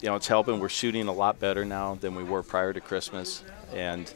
you know, it's helping. We're shooting a lot better now than we were prior to Christmas, and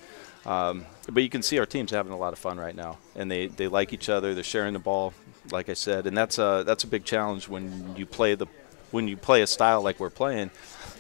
um, but you can see our team's having a lot of fun right now, and they, they like each other. They're sharing the ball, like I said, and that's a that's a big challenge when you play the when you play a style like we're playing.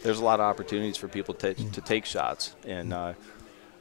There's a lot of opportunities for people to, to take shots, and uh,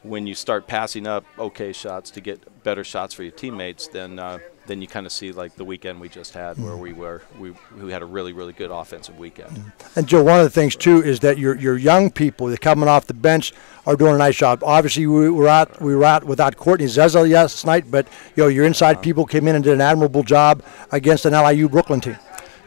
when you start passing up okay shots to get better shots for your teammates, then uh, then you kind of see like the weekend we just had, where we were we, we had a really really good offensive weekend. And Joe, one of the things too is that your your young people that coming off the bench are doing a nice job. Obviously, we were out we were out without Courtney Zezel last night, but you know your inside people came in and did an admirable job against an LIU Brooklyn team.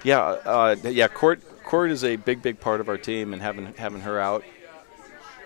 Yeah, uh, yeah. Court Court is a big, big part of our team, and having having her out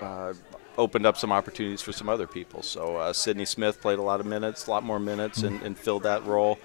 uh, opened up some opportunities for some other people. So uh, Sydney Smith played a lot of minutes, a lot more minutes, and, and filled that role.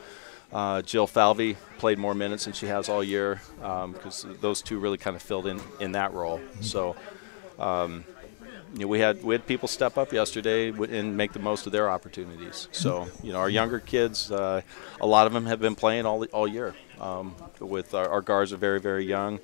Uh, Jill Falvey played more minutes than she has all year because those two really kind of filled in in that role. So. Um, you know, we had we had people step up yesterday and make the most of their opportunities. So you know, our younger kids, uh, a lot of them have been playing all all year. Um, with our, our guards are very very young,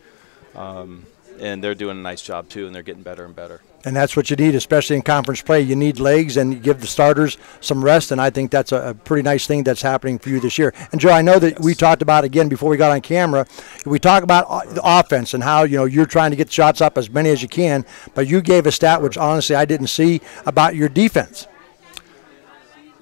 um, and they're doing a nice job too, and they're getting better and better. And that's what you need, especially in conference play. You need legs and you give the starters some rest, and I think that's a, a pretty nice thing that's happening for you this year. And Joe, I know that we talked about again before we got on camera. We talk about the offense and how you know you're trying to get shots up as many as you can, but you gave a stat which honestly I didn't see about your defense.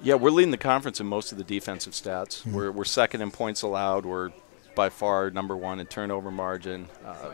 Yeah, we're leading the conference in most of the defensive stats. We're, we're second in points allowed. We're by far number one in turnover margin, uh,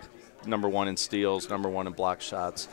number one in steals, number one in block shots.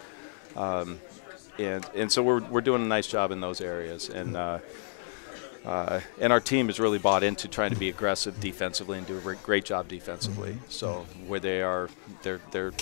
Um, and, and so we're, we're doing a nice job in those areas. And, uh, uh, and our team is really bought into trying to be aggressive defensively and do a re- great job defensively. So where they are, they're, they're,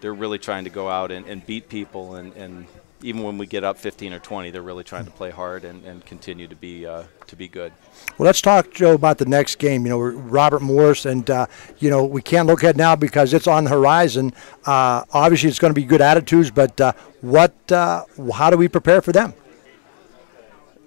they're really trying to go out and, and beat people and, and even when we get up 15 or 20, they're really trying to play hard and, and continue to be uh, to be good. Well, let's talk, Joe, about the next game. You know, Robert Morris, and uh, you know we can't look ahead now because it's on the horizon. Uh, obviously, it's going to be good attitudes, but uh, what? Uh, how do we prepare for them?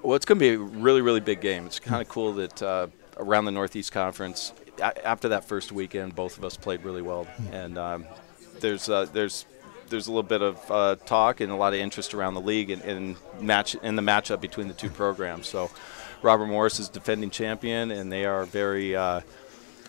Well, it's going to be a really, really big game. It's kind of cool that uh, around the Northeast Conference, after that first weekend, both of us played really well, and um, there's uh, there's there's a little bit of uh, talk and a lot of interest around the league and, and match in the matchup between the two programs. So, Robert Morris is defending champion, and they are very uh,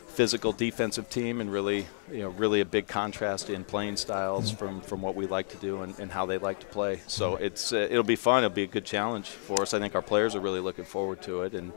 physical defensive team, and really, you know, really a big contrast in playing styles from, from what we like to do and, and how they like to play. So it's uh, it'll be fun. It'll be a good challenge for us. I think our players are really looking forward to it, and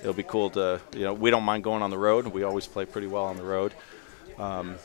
it'll be cool to you know we don't mind going on the road. We always play pretty well on the road. Um,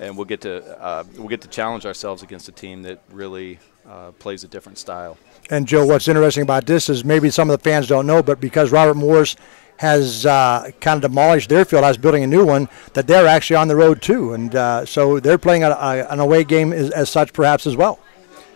and we'll get to uh, we'll get to challenge ourselves against a team that really uh, plays a different style. And Joe, what's interesting about this is maybe some of the fans don't know, but because Robert Morris has uh, kind of demolished their field, I was building a new one, that they're actually on the road too, and uh, so they're playing a, a, an away game as, as, such, perhaps as well.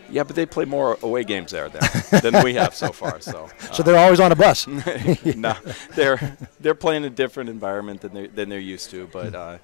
Yeah, but they play more away games there than, than we have so far. So, uh, so they're always on a bus. no, they're they're playing a different environment than they than they're used to, but uh,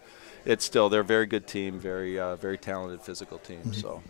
it's still they're a very good team, very uh, very talented physical team. Mm-hmm. So.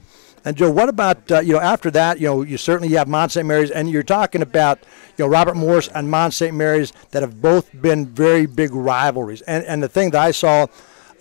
And Joe, what about uh, you know after that? You know, you certainly have Mount St. Mary's, and you're talking about you know Robert Morris and Mount St. Mary's that have both been very big rivalries. And and the thing that I saw,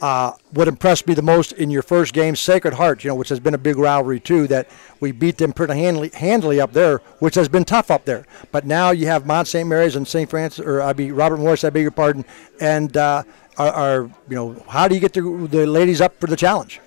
uh, what impressed me the most in your first game, Sacred Heart, you know, which has been a big rivalry too. That we beat them pretty handily, handily up there, which has been tough up there. But now you have Mount St. Mary's and St. Francis, or I be Robert Morris, I beg your pardon, and uh, are, are you know how do you get the, the ladies up for the challenge?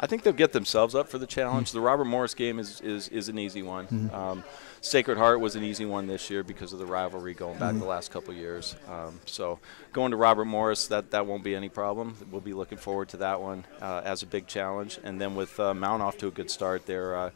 I think they'll get themselves up for the challenge. Mm-hmm. The Robert Morris game is, is, is an easy one. Mm-hmm. Um, Sacred Heart was an easy one this year because of the rivalry going back mm-hmm. the last couple years. Um, so going to Robert Morris, that, that won't be any problem. We'll be looking forward to that one uh, as a big challenge. And then with uh, Mount off to a good start, they're uh,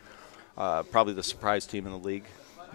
uh probably the surprise team in the league,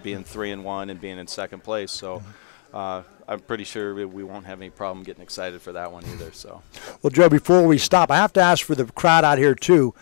being three and one and being in second place. So. Mm-hmm. Uh, I'm pretty sure we won't have any problem getting excited for that one either. So, well, Joe, before we stop, I have to ask for the crowd out here too.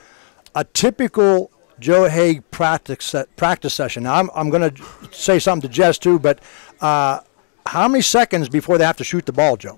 A typical Joe Haigh practice practice session. Now, I'm I'm going to say something to Jess too, but uh, how many seconds before they have to shoot the ball, Joe?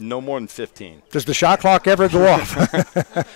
No more than 15. Does the shot clock ever go off?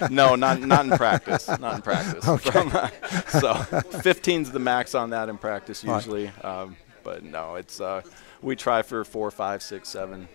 no, not not in practice. Not in practice. Okay. From, so 15 is the max on that in practice usually. Right. Um, but no, it's uh, we try for four, five, six, seven.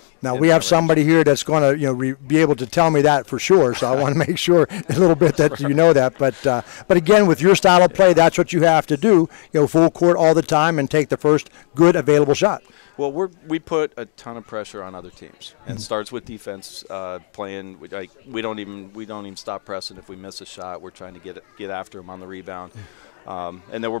Now we have somebody here that's going to, you know, re- be able to tell me that for sure. So I want to make sure a little bit that you know that. But, uh, but again, with your style of play, that's what you have to do. You know, full court all the time and take the first good available shot. Well, we we put a ton of pressure on other teams, and mm-hmm. starts with defense uh, playing. We, like we don't even we don't even stop pressing if we miss a shot. We're trying to get it, get after them on the rebound. Mm-hmm. Um, and then we're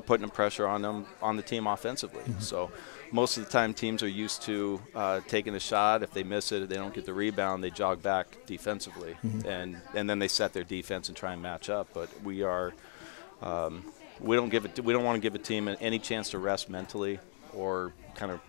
putting pressure on them on the team offensively. Mm-hmm. So most of the time, teams are used to uh, taking a shot. If they miss it, they don't get the rebound. They jog back defensively, mm-hmm. and and then they set their defense and try and match up. But we are. Um, we don't give it. We don't want to give a team any chance to rest mentally, or kind of,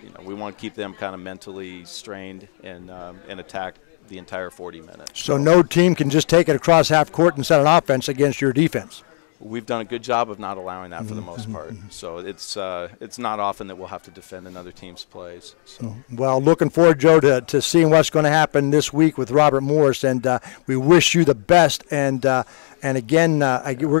you know, we want to keep them kind of mentally strained and um, and attack the entire 40 minutes. So no team can just take it across half court and set an offense against your defense we've done a good job of not allowing that for the most mm-hmm. part. Mm-hmm. So it's uh, it's not often that we'll have to defend another team's plays. So. Mm-hmm. Well, looking forward, Joe, to, to seeing what's going to happen this week with Robert Morris, and uh, we wish you the best. And uh, and again, uh, I, we're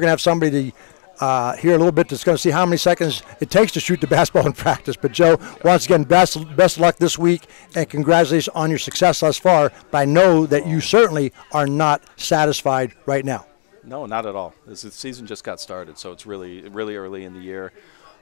going to have somebody. Uh, here a little bit that's going to see how many seconds it takes to shoot the basketball in practice. But Joe, once again, best best luck this week, and congratulations on your success thus far. But I know that you certainly are not satisfied right now. No, not at all. This the season just got started, so it's really really early in the year.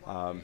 Um,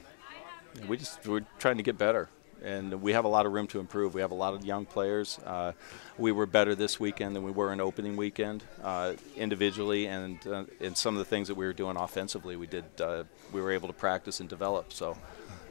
we just we're trying to get better, and we have a lot of room to improve. We have a lot of young players. Uh, we were better this weekend than we were in opening weekend, uh, individually, and uh, in some of the things that we were doing offensively, we did uh, we were able to practice and develop. So.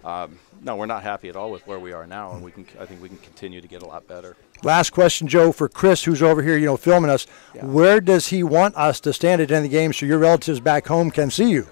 Um, no, we're not happy at all with where we are now, and we can. I think we can continue to get a lot better. Last question, Joe, for Chris, who's over here, you know, filming us. Yeah. Where does he want us to stand at the end of the game so your relatives back home can see you?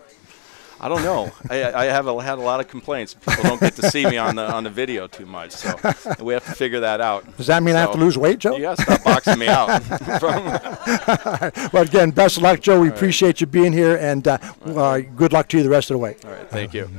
I don't know. I, I have a, had a lot of complaints. People don't get to see me on the on the video too much, so we have to figure that out. Does that mean so I have to lose weight, Joe? To stop boxing me out. well, again, best of luck, Joe. We All appreciate right. you being here, and uh, uh, good luck to you the rest of the way. All right, thank you.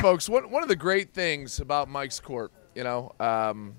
Folks, one, one of the great things about Mike's Court, you know, um,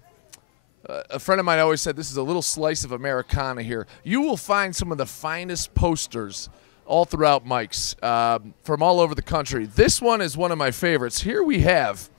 a friend of mine always said this is a little slice of Americana here. You will find some of the finest posters all throughout Mike's um, from all over the country. This one is one of my favorites. Here we have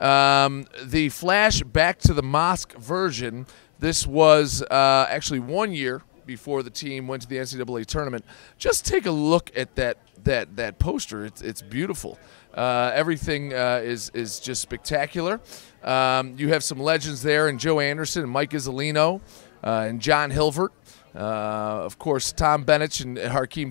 um, the Flash Back to the Mosque version. This was uh, actually one year before the team went to the NCAA tournament. Just take a look at that that that poster. It's it's beautiful. Uh, everything uh, is is just spectacular. Um, you have some legends there, and Joe Anderson and Mike Iuzzolino uh, and John Hilvert. Uh, of course, Tom Bennett and Hakeem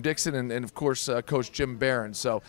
Dixon, and, and of course, uh, Coach Jim Baron. So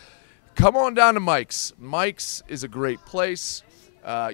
come on down to Mike's. Mike's is a great place.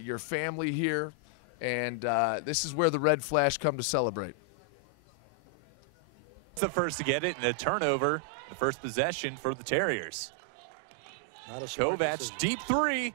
your family here And uh, this is where the red flash come to celebrate. The first to get it and a turnover, the first possession for the Terriers. Kovatch, deep three.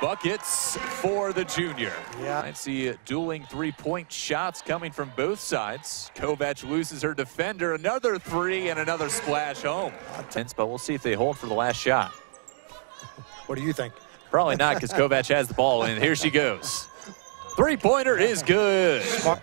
Buckets for the junior. Yeah. I see dueling three-point shots coming from both sides. Kovatch loses her defender. Another three and another splash home. Tense, but we'll see if they hold for the last shot. What do you think? Probably not because Kovatch has the ball, and here she goes. Three-pointer is good. Thought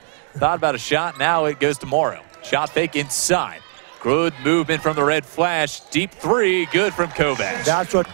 about a shot, now it goes to Morrow. Shot fake inside. Good movement from the red flash. Deep three, good from Kovatch. That's what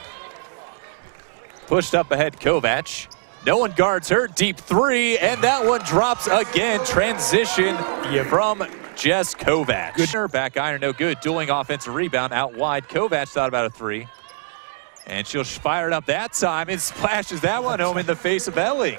Pushed up ahead, Kovatch. No one guards her. Deep three, and that one drops again. Transition from Jess Kovatch. Good. Back iron, no good. Dueling offensive rebound out wide. Kovatch thought about a three. And she'll fire it up that time and splashes that one home in the face of Elling.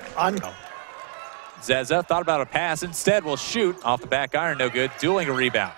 Zeza thought about a pass. Instead, will shoot off the back iron, no good. Dueling a rebound.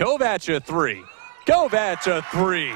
Kovatch a three. Kovatch a three.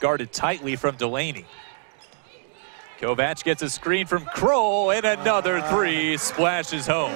Guarded tightly from Delaney. Kovatch gets a screen from Kroll, and another three splashes home.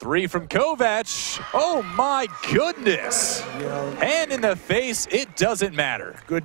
Three from Kovatch. Oh my goodness. Hand in the face, it doesn't matter. Good.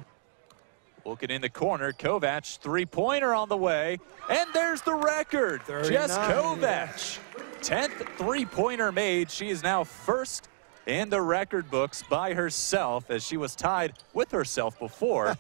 Looking in the corner, Kovatch, three-pointer on the way. And there's the record. Jess 39, Kovatch. 10th three-pointer made. She is now first in the record books by herself as she was tied with herself before.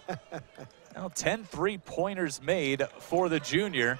now 10 three-pointers made for the junior.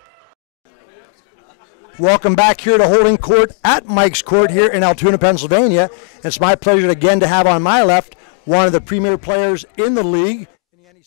Welcome back here to Holding Court at Mike's Court here in Altoona, Pennsylvania. It's my pleasure again to have on my left one of the premier players in the league.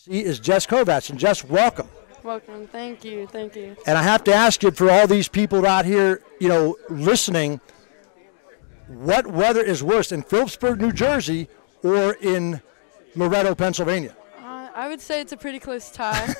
NEC is Jess Kovatch. And Jess, welcome. Welcome. Thank you. Thank you. And I have to ask you for all these people out here, you know, listening, what weather is worse in Phillipsburg, New Jersey, or in Loretto, Pennsylvania? Uh, I would say it's a pretty close tie.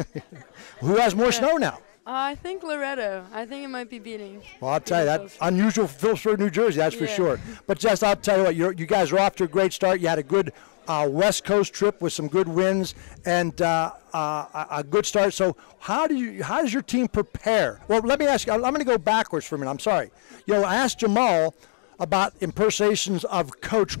Who has more snow now? Uh, I think Loretto. I think it might be beating. Well, I'll tell you that unusual for Phillipsburg, New Jersey, that's for Yeah. sure. But Jess, I'll tell you what, you're, you guys are off to a great start. You had a good uh, West Coast trip with some good wins and uh, uh, a good start. So, how do you? How does your team prepare? Well, let me ask you. I'm going to go backwards for a minute. I'm sorry. You know, I asked Jamaal about impersonations of Coach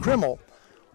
Krimmel.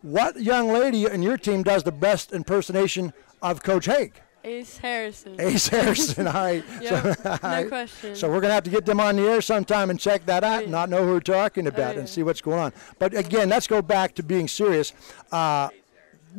What young lady in your team does the best impersonation of Coach Haigh? Ace Harrison. Ace Harrison, all right. Yep, all no question. So we're going to have to get them on the air sometime and check that out and not know who we're talking about Oh, yeah. and see what's going on. But again, let's go back to being serious. Uh,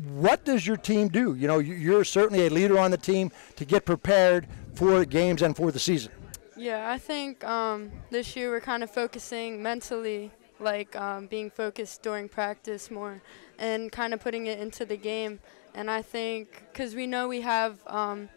what does your team do? You know, you- you're certainly a leader on the team to get prepared for games and for the season. Yeah, I think um, this year we're kind of focusing mentally, like um, being focused during practice more and kind of putting it into the game. And I think because we know we have, um,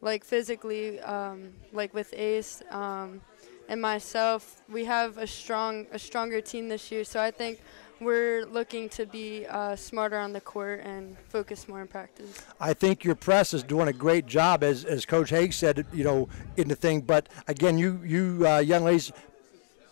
like physically, um, like with Ace um, and myself, we have a strong, a stronger team this year. So I think we're looking to be uh, smarter on the court and focus more in practice. I think your press is doing a great job, as, as Coach Haigh said, you know, in the thing. But again, you you uh, young ladies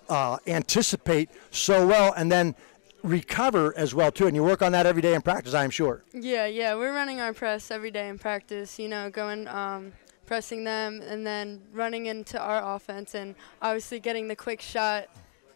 uh, anticipate so well, and then recover as well too. And you work on that every day in practice, I'm sure. Yeah, yeah, we're running our press every day in practice. You know, going um, pressing them and then running into our offense and obviously getting the quick shot.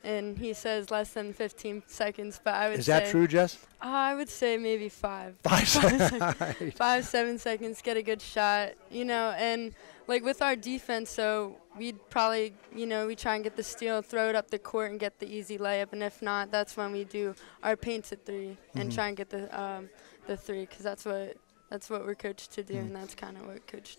And he says less than 15 seconds, but I would Is say that true, Jess? Uh, I would say maybe five. Five seconds. Five, seven seconds, get a good shot. You know, and like with our defense, so we'd probably, you know, we try and get the steal, throw it up the court, and get the easy layup. And if not, that's when we do our painted three and Mhm. try and get the um, the three, because that's what that's what we're coached to do, Mhm. and that's kind of what Coach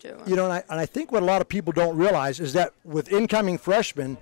Joe. You know, and I, and I think what a lot of people don't realize is that with incoming freshmen,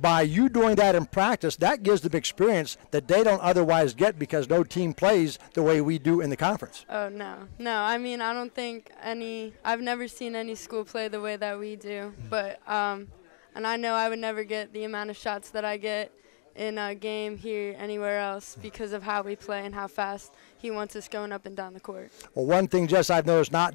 by you doing that in practice, that gives them experience that they don't otherwise get because no team plays the way we do in the conference. Oh no, no. I mean, I don't think any. I've never seen any school play the way that we do. But um, and I know I would never get the amount of shots that I get in a game here anywhere else because of how we play and how fast he wants us going up and down the court. Well, one thing, Jess, I've noticed not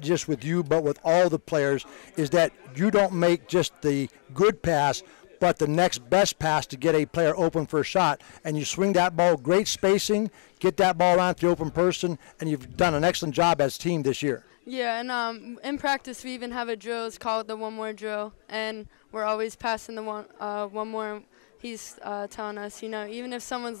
just with you, but with all the players, is that you don't make just the good pass, but the next best pass to get a player open for a shot. And you swing that ball, great spacing, get that ball around to the open person, and you've done an excellent job as team this year. Yeah, and um, in practice we even have a drill. It's called the one more drill, and we're always passing the one uh, one more. He's uh, telling us, you know, even if someone's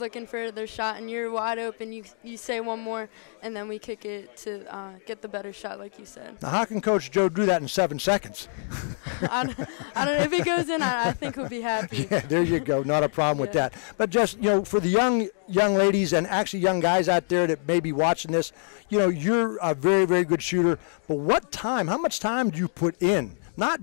looking for their shot and you're wide open, you you say one more, and then we kick it to uh, get the better shot, like you said. Now, how can Coach Joe do that in seven seconds? I, don't, I don't know if he goes in. I, I think we'll be happy. Yeah, there you go. Not a problem with that. But just you know, for the young young ladies and actually young guys out there that may be watching this, you know, you're a very very good shooter. But what time? How much time do you put in? Not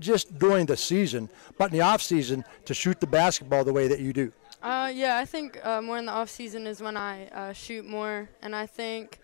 just during the season, but in the off season to shoot the basketball the way that you do. Uh, yeah, I think uh, more in the off season is when I uh, shoot more, and I think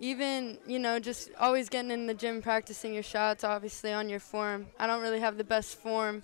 even you know just always getting in the gym, practicing your shots, obviously on your form. I don't really have the best form,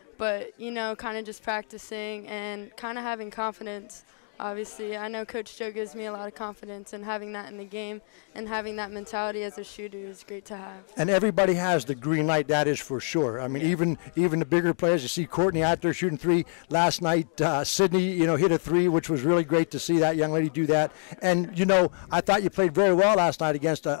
but you know, kind of just practicing and kind of having confidence. Obviously, I know Coach Joe gives me a lot of confidence, and having that in the game and having that mentality as a shooter is great to have. And everybody has the green light. That is for sure. I mean, even even the bigger players. You see Courtney out there shooting three last night. Uh, Sydney, you know, hit a three, which was really great to see that young lady do that. And you know, I thought you played very well last night against a,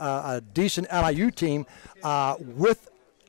a, a decent LIU team uh,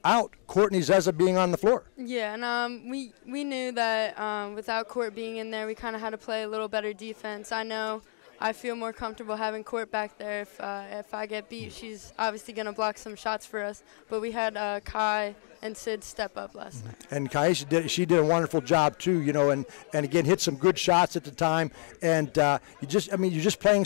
without Courtney Zeza being on the floor. Yeah, and um, we we knew that um, without Court being in there, we kind of had to play a little better defense. I know I feel more comfortable having Court back there. If uh, if I get beat, she's obviously going to block some shots for us. But we had uh, Kai and Sid step up last night. And Kaisha did she did a wonderful job too, you know, and and again hit some good shots at the time. And uh, you just I mean you're just playing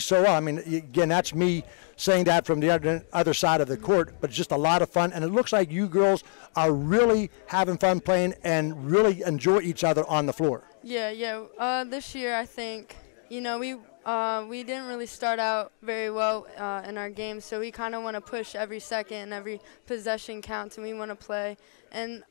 so well. I mean again that's me saying that from the other, other side of the court, but it's just a lot of fun. And it looks like you girls are really having fun playing and really enjoy each other on the floor. Yeah, yeah. Uh, this year, I think, you know, we uh, we didn't really start out very well uh, in our game, so we kind of want to push every second and every possession counts, and we want to play. And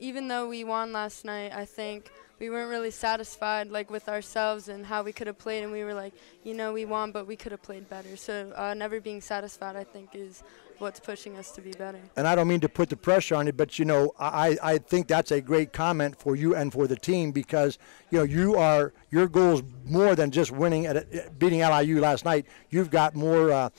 even though we won last night, I think we weren't really satisfied like with ourselves and how we could have played, and we were like, you know, we won, but we could have played better. So uh, never being satisfied, I think, is what's pushing us to be better. And I don't mean to put the pressure on you, but you know, I, I think that's a great comment for you and for the team because you know you are your goals more than just winning at beating LIU last night. You've got more uh,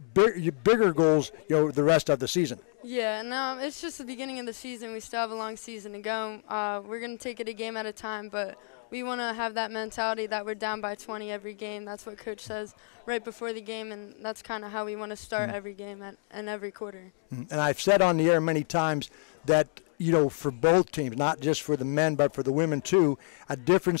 big, bigger goals, you know, the rest of the season. Yeah, no, it's just the beginning of the season. We still have a long season to go. Uh, we're going to take it a game at a time, but we want to have that mentality that we're down by 20 every game. That's what coach says right before the game, and that's kind of how we want to start mm. every game at, and every quarter. Mm. And I've said on the air many times that you know for both teams, not just for the men but for the women too, a different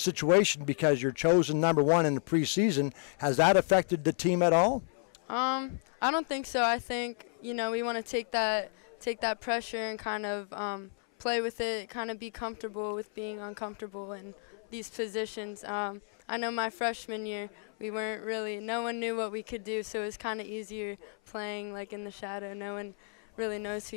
situation because you're chosen number one in the preseason. Has that affected the team at all? Um, I don't think so. I think you know we want to take that take that pressure and kind of um, play with it, kind of be comfortable with being uncomfortable in these positions. Um, I know my freshman year we weren't really no one knew what we could do, so it was kind of easier playing like in the shadow. No one really knows who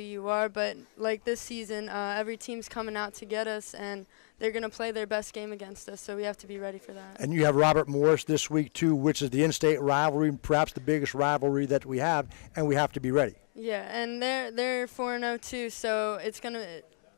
you are, but like this season, uh, every team's coming out to get us and they're going to play their best game against us, so we have to be ready for that. And you have Robert Morris this week too, which is the in-state rivalry, perhaps the biggest rivalry that we have, and we have to be ready. Yeah, and they're they're 4-0 too, so it's going to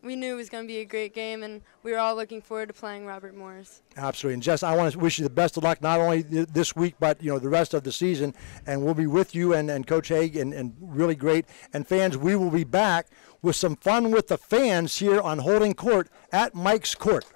we knew it was going to be a great game, and we were all looking forward to playing Robert Morris. Absolutely, and Jess, I want to wish you the best of luck, not only th- this week, but you know the rest of the season. And we'll be with you and, and Coach Haigh, and, and really great. And fans, we will be back with some fun with the fans here on Holding Court at Mike's Court.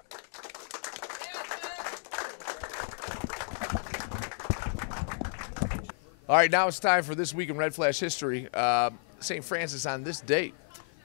All right, now it's time for this week in Red Flash history. Uh, St. Francis on this date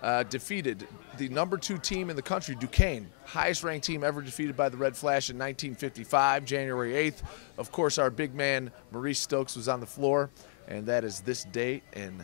uh, defeated the number two team in the country, Duquesne, highest ranked team ever defeated by the Red Flash in 1955, January 8th. Of course, our big man, Maurice Stokes, was on the floor, and that is this date in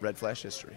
Red Flash history.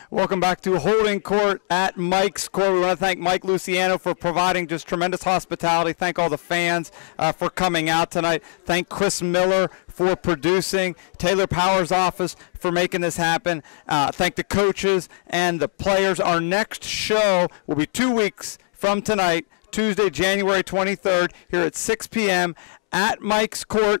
Welcome back to Holding Court at Mike's Court. We want to thank Mike Luciano for providing just tremendous hospitality. Thank all the fans uh, for coming out tonight. Thank Chris Miller for producing, Taylor Powers' office for making this happen. Uh, thank the coaches and the players. Our next show will be two weeks from tonight, Tuesday, January 23rd, here at 6 p.m. at Mike's Court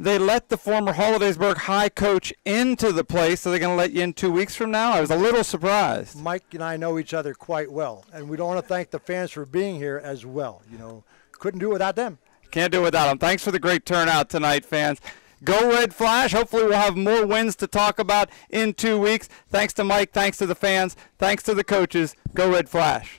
they let the former Hollidaysburg High coach into the place. So they're going to let you in two weeks from now. I was a little surprised. Mike and I know each other quite well, and we don't want to thank the fans for being here as well. You know, couldn't do it without them. Can't do it without them. Thanks for the great turnout tonight, fans. Go Red Flash. Hopefully, we'll have more wins to talk about in two weeks. Thanks to Mike. Thanks to the fans. Thanks to the coaches. Go Red Flash.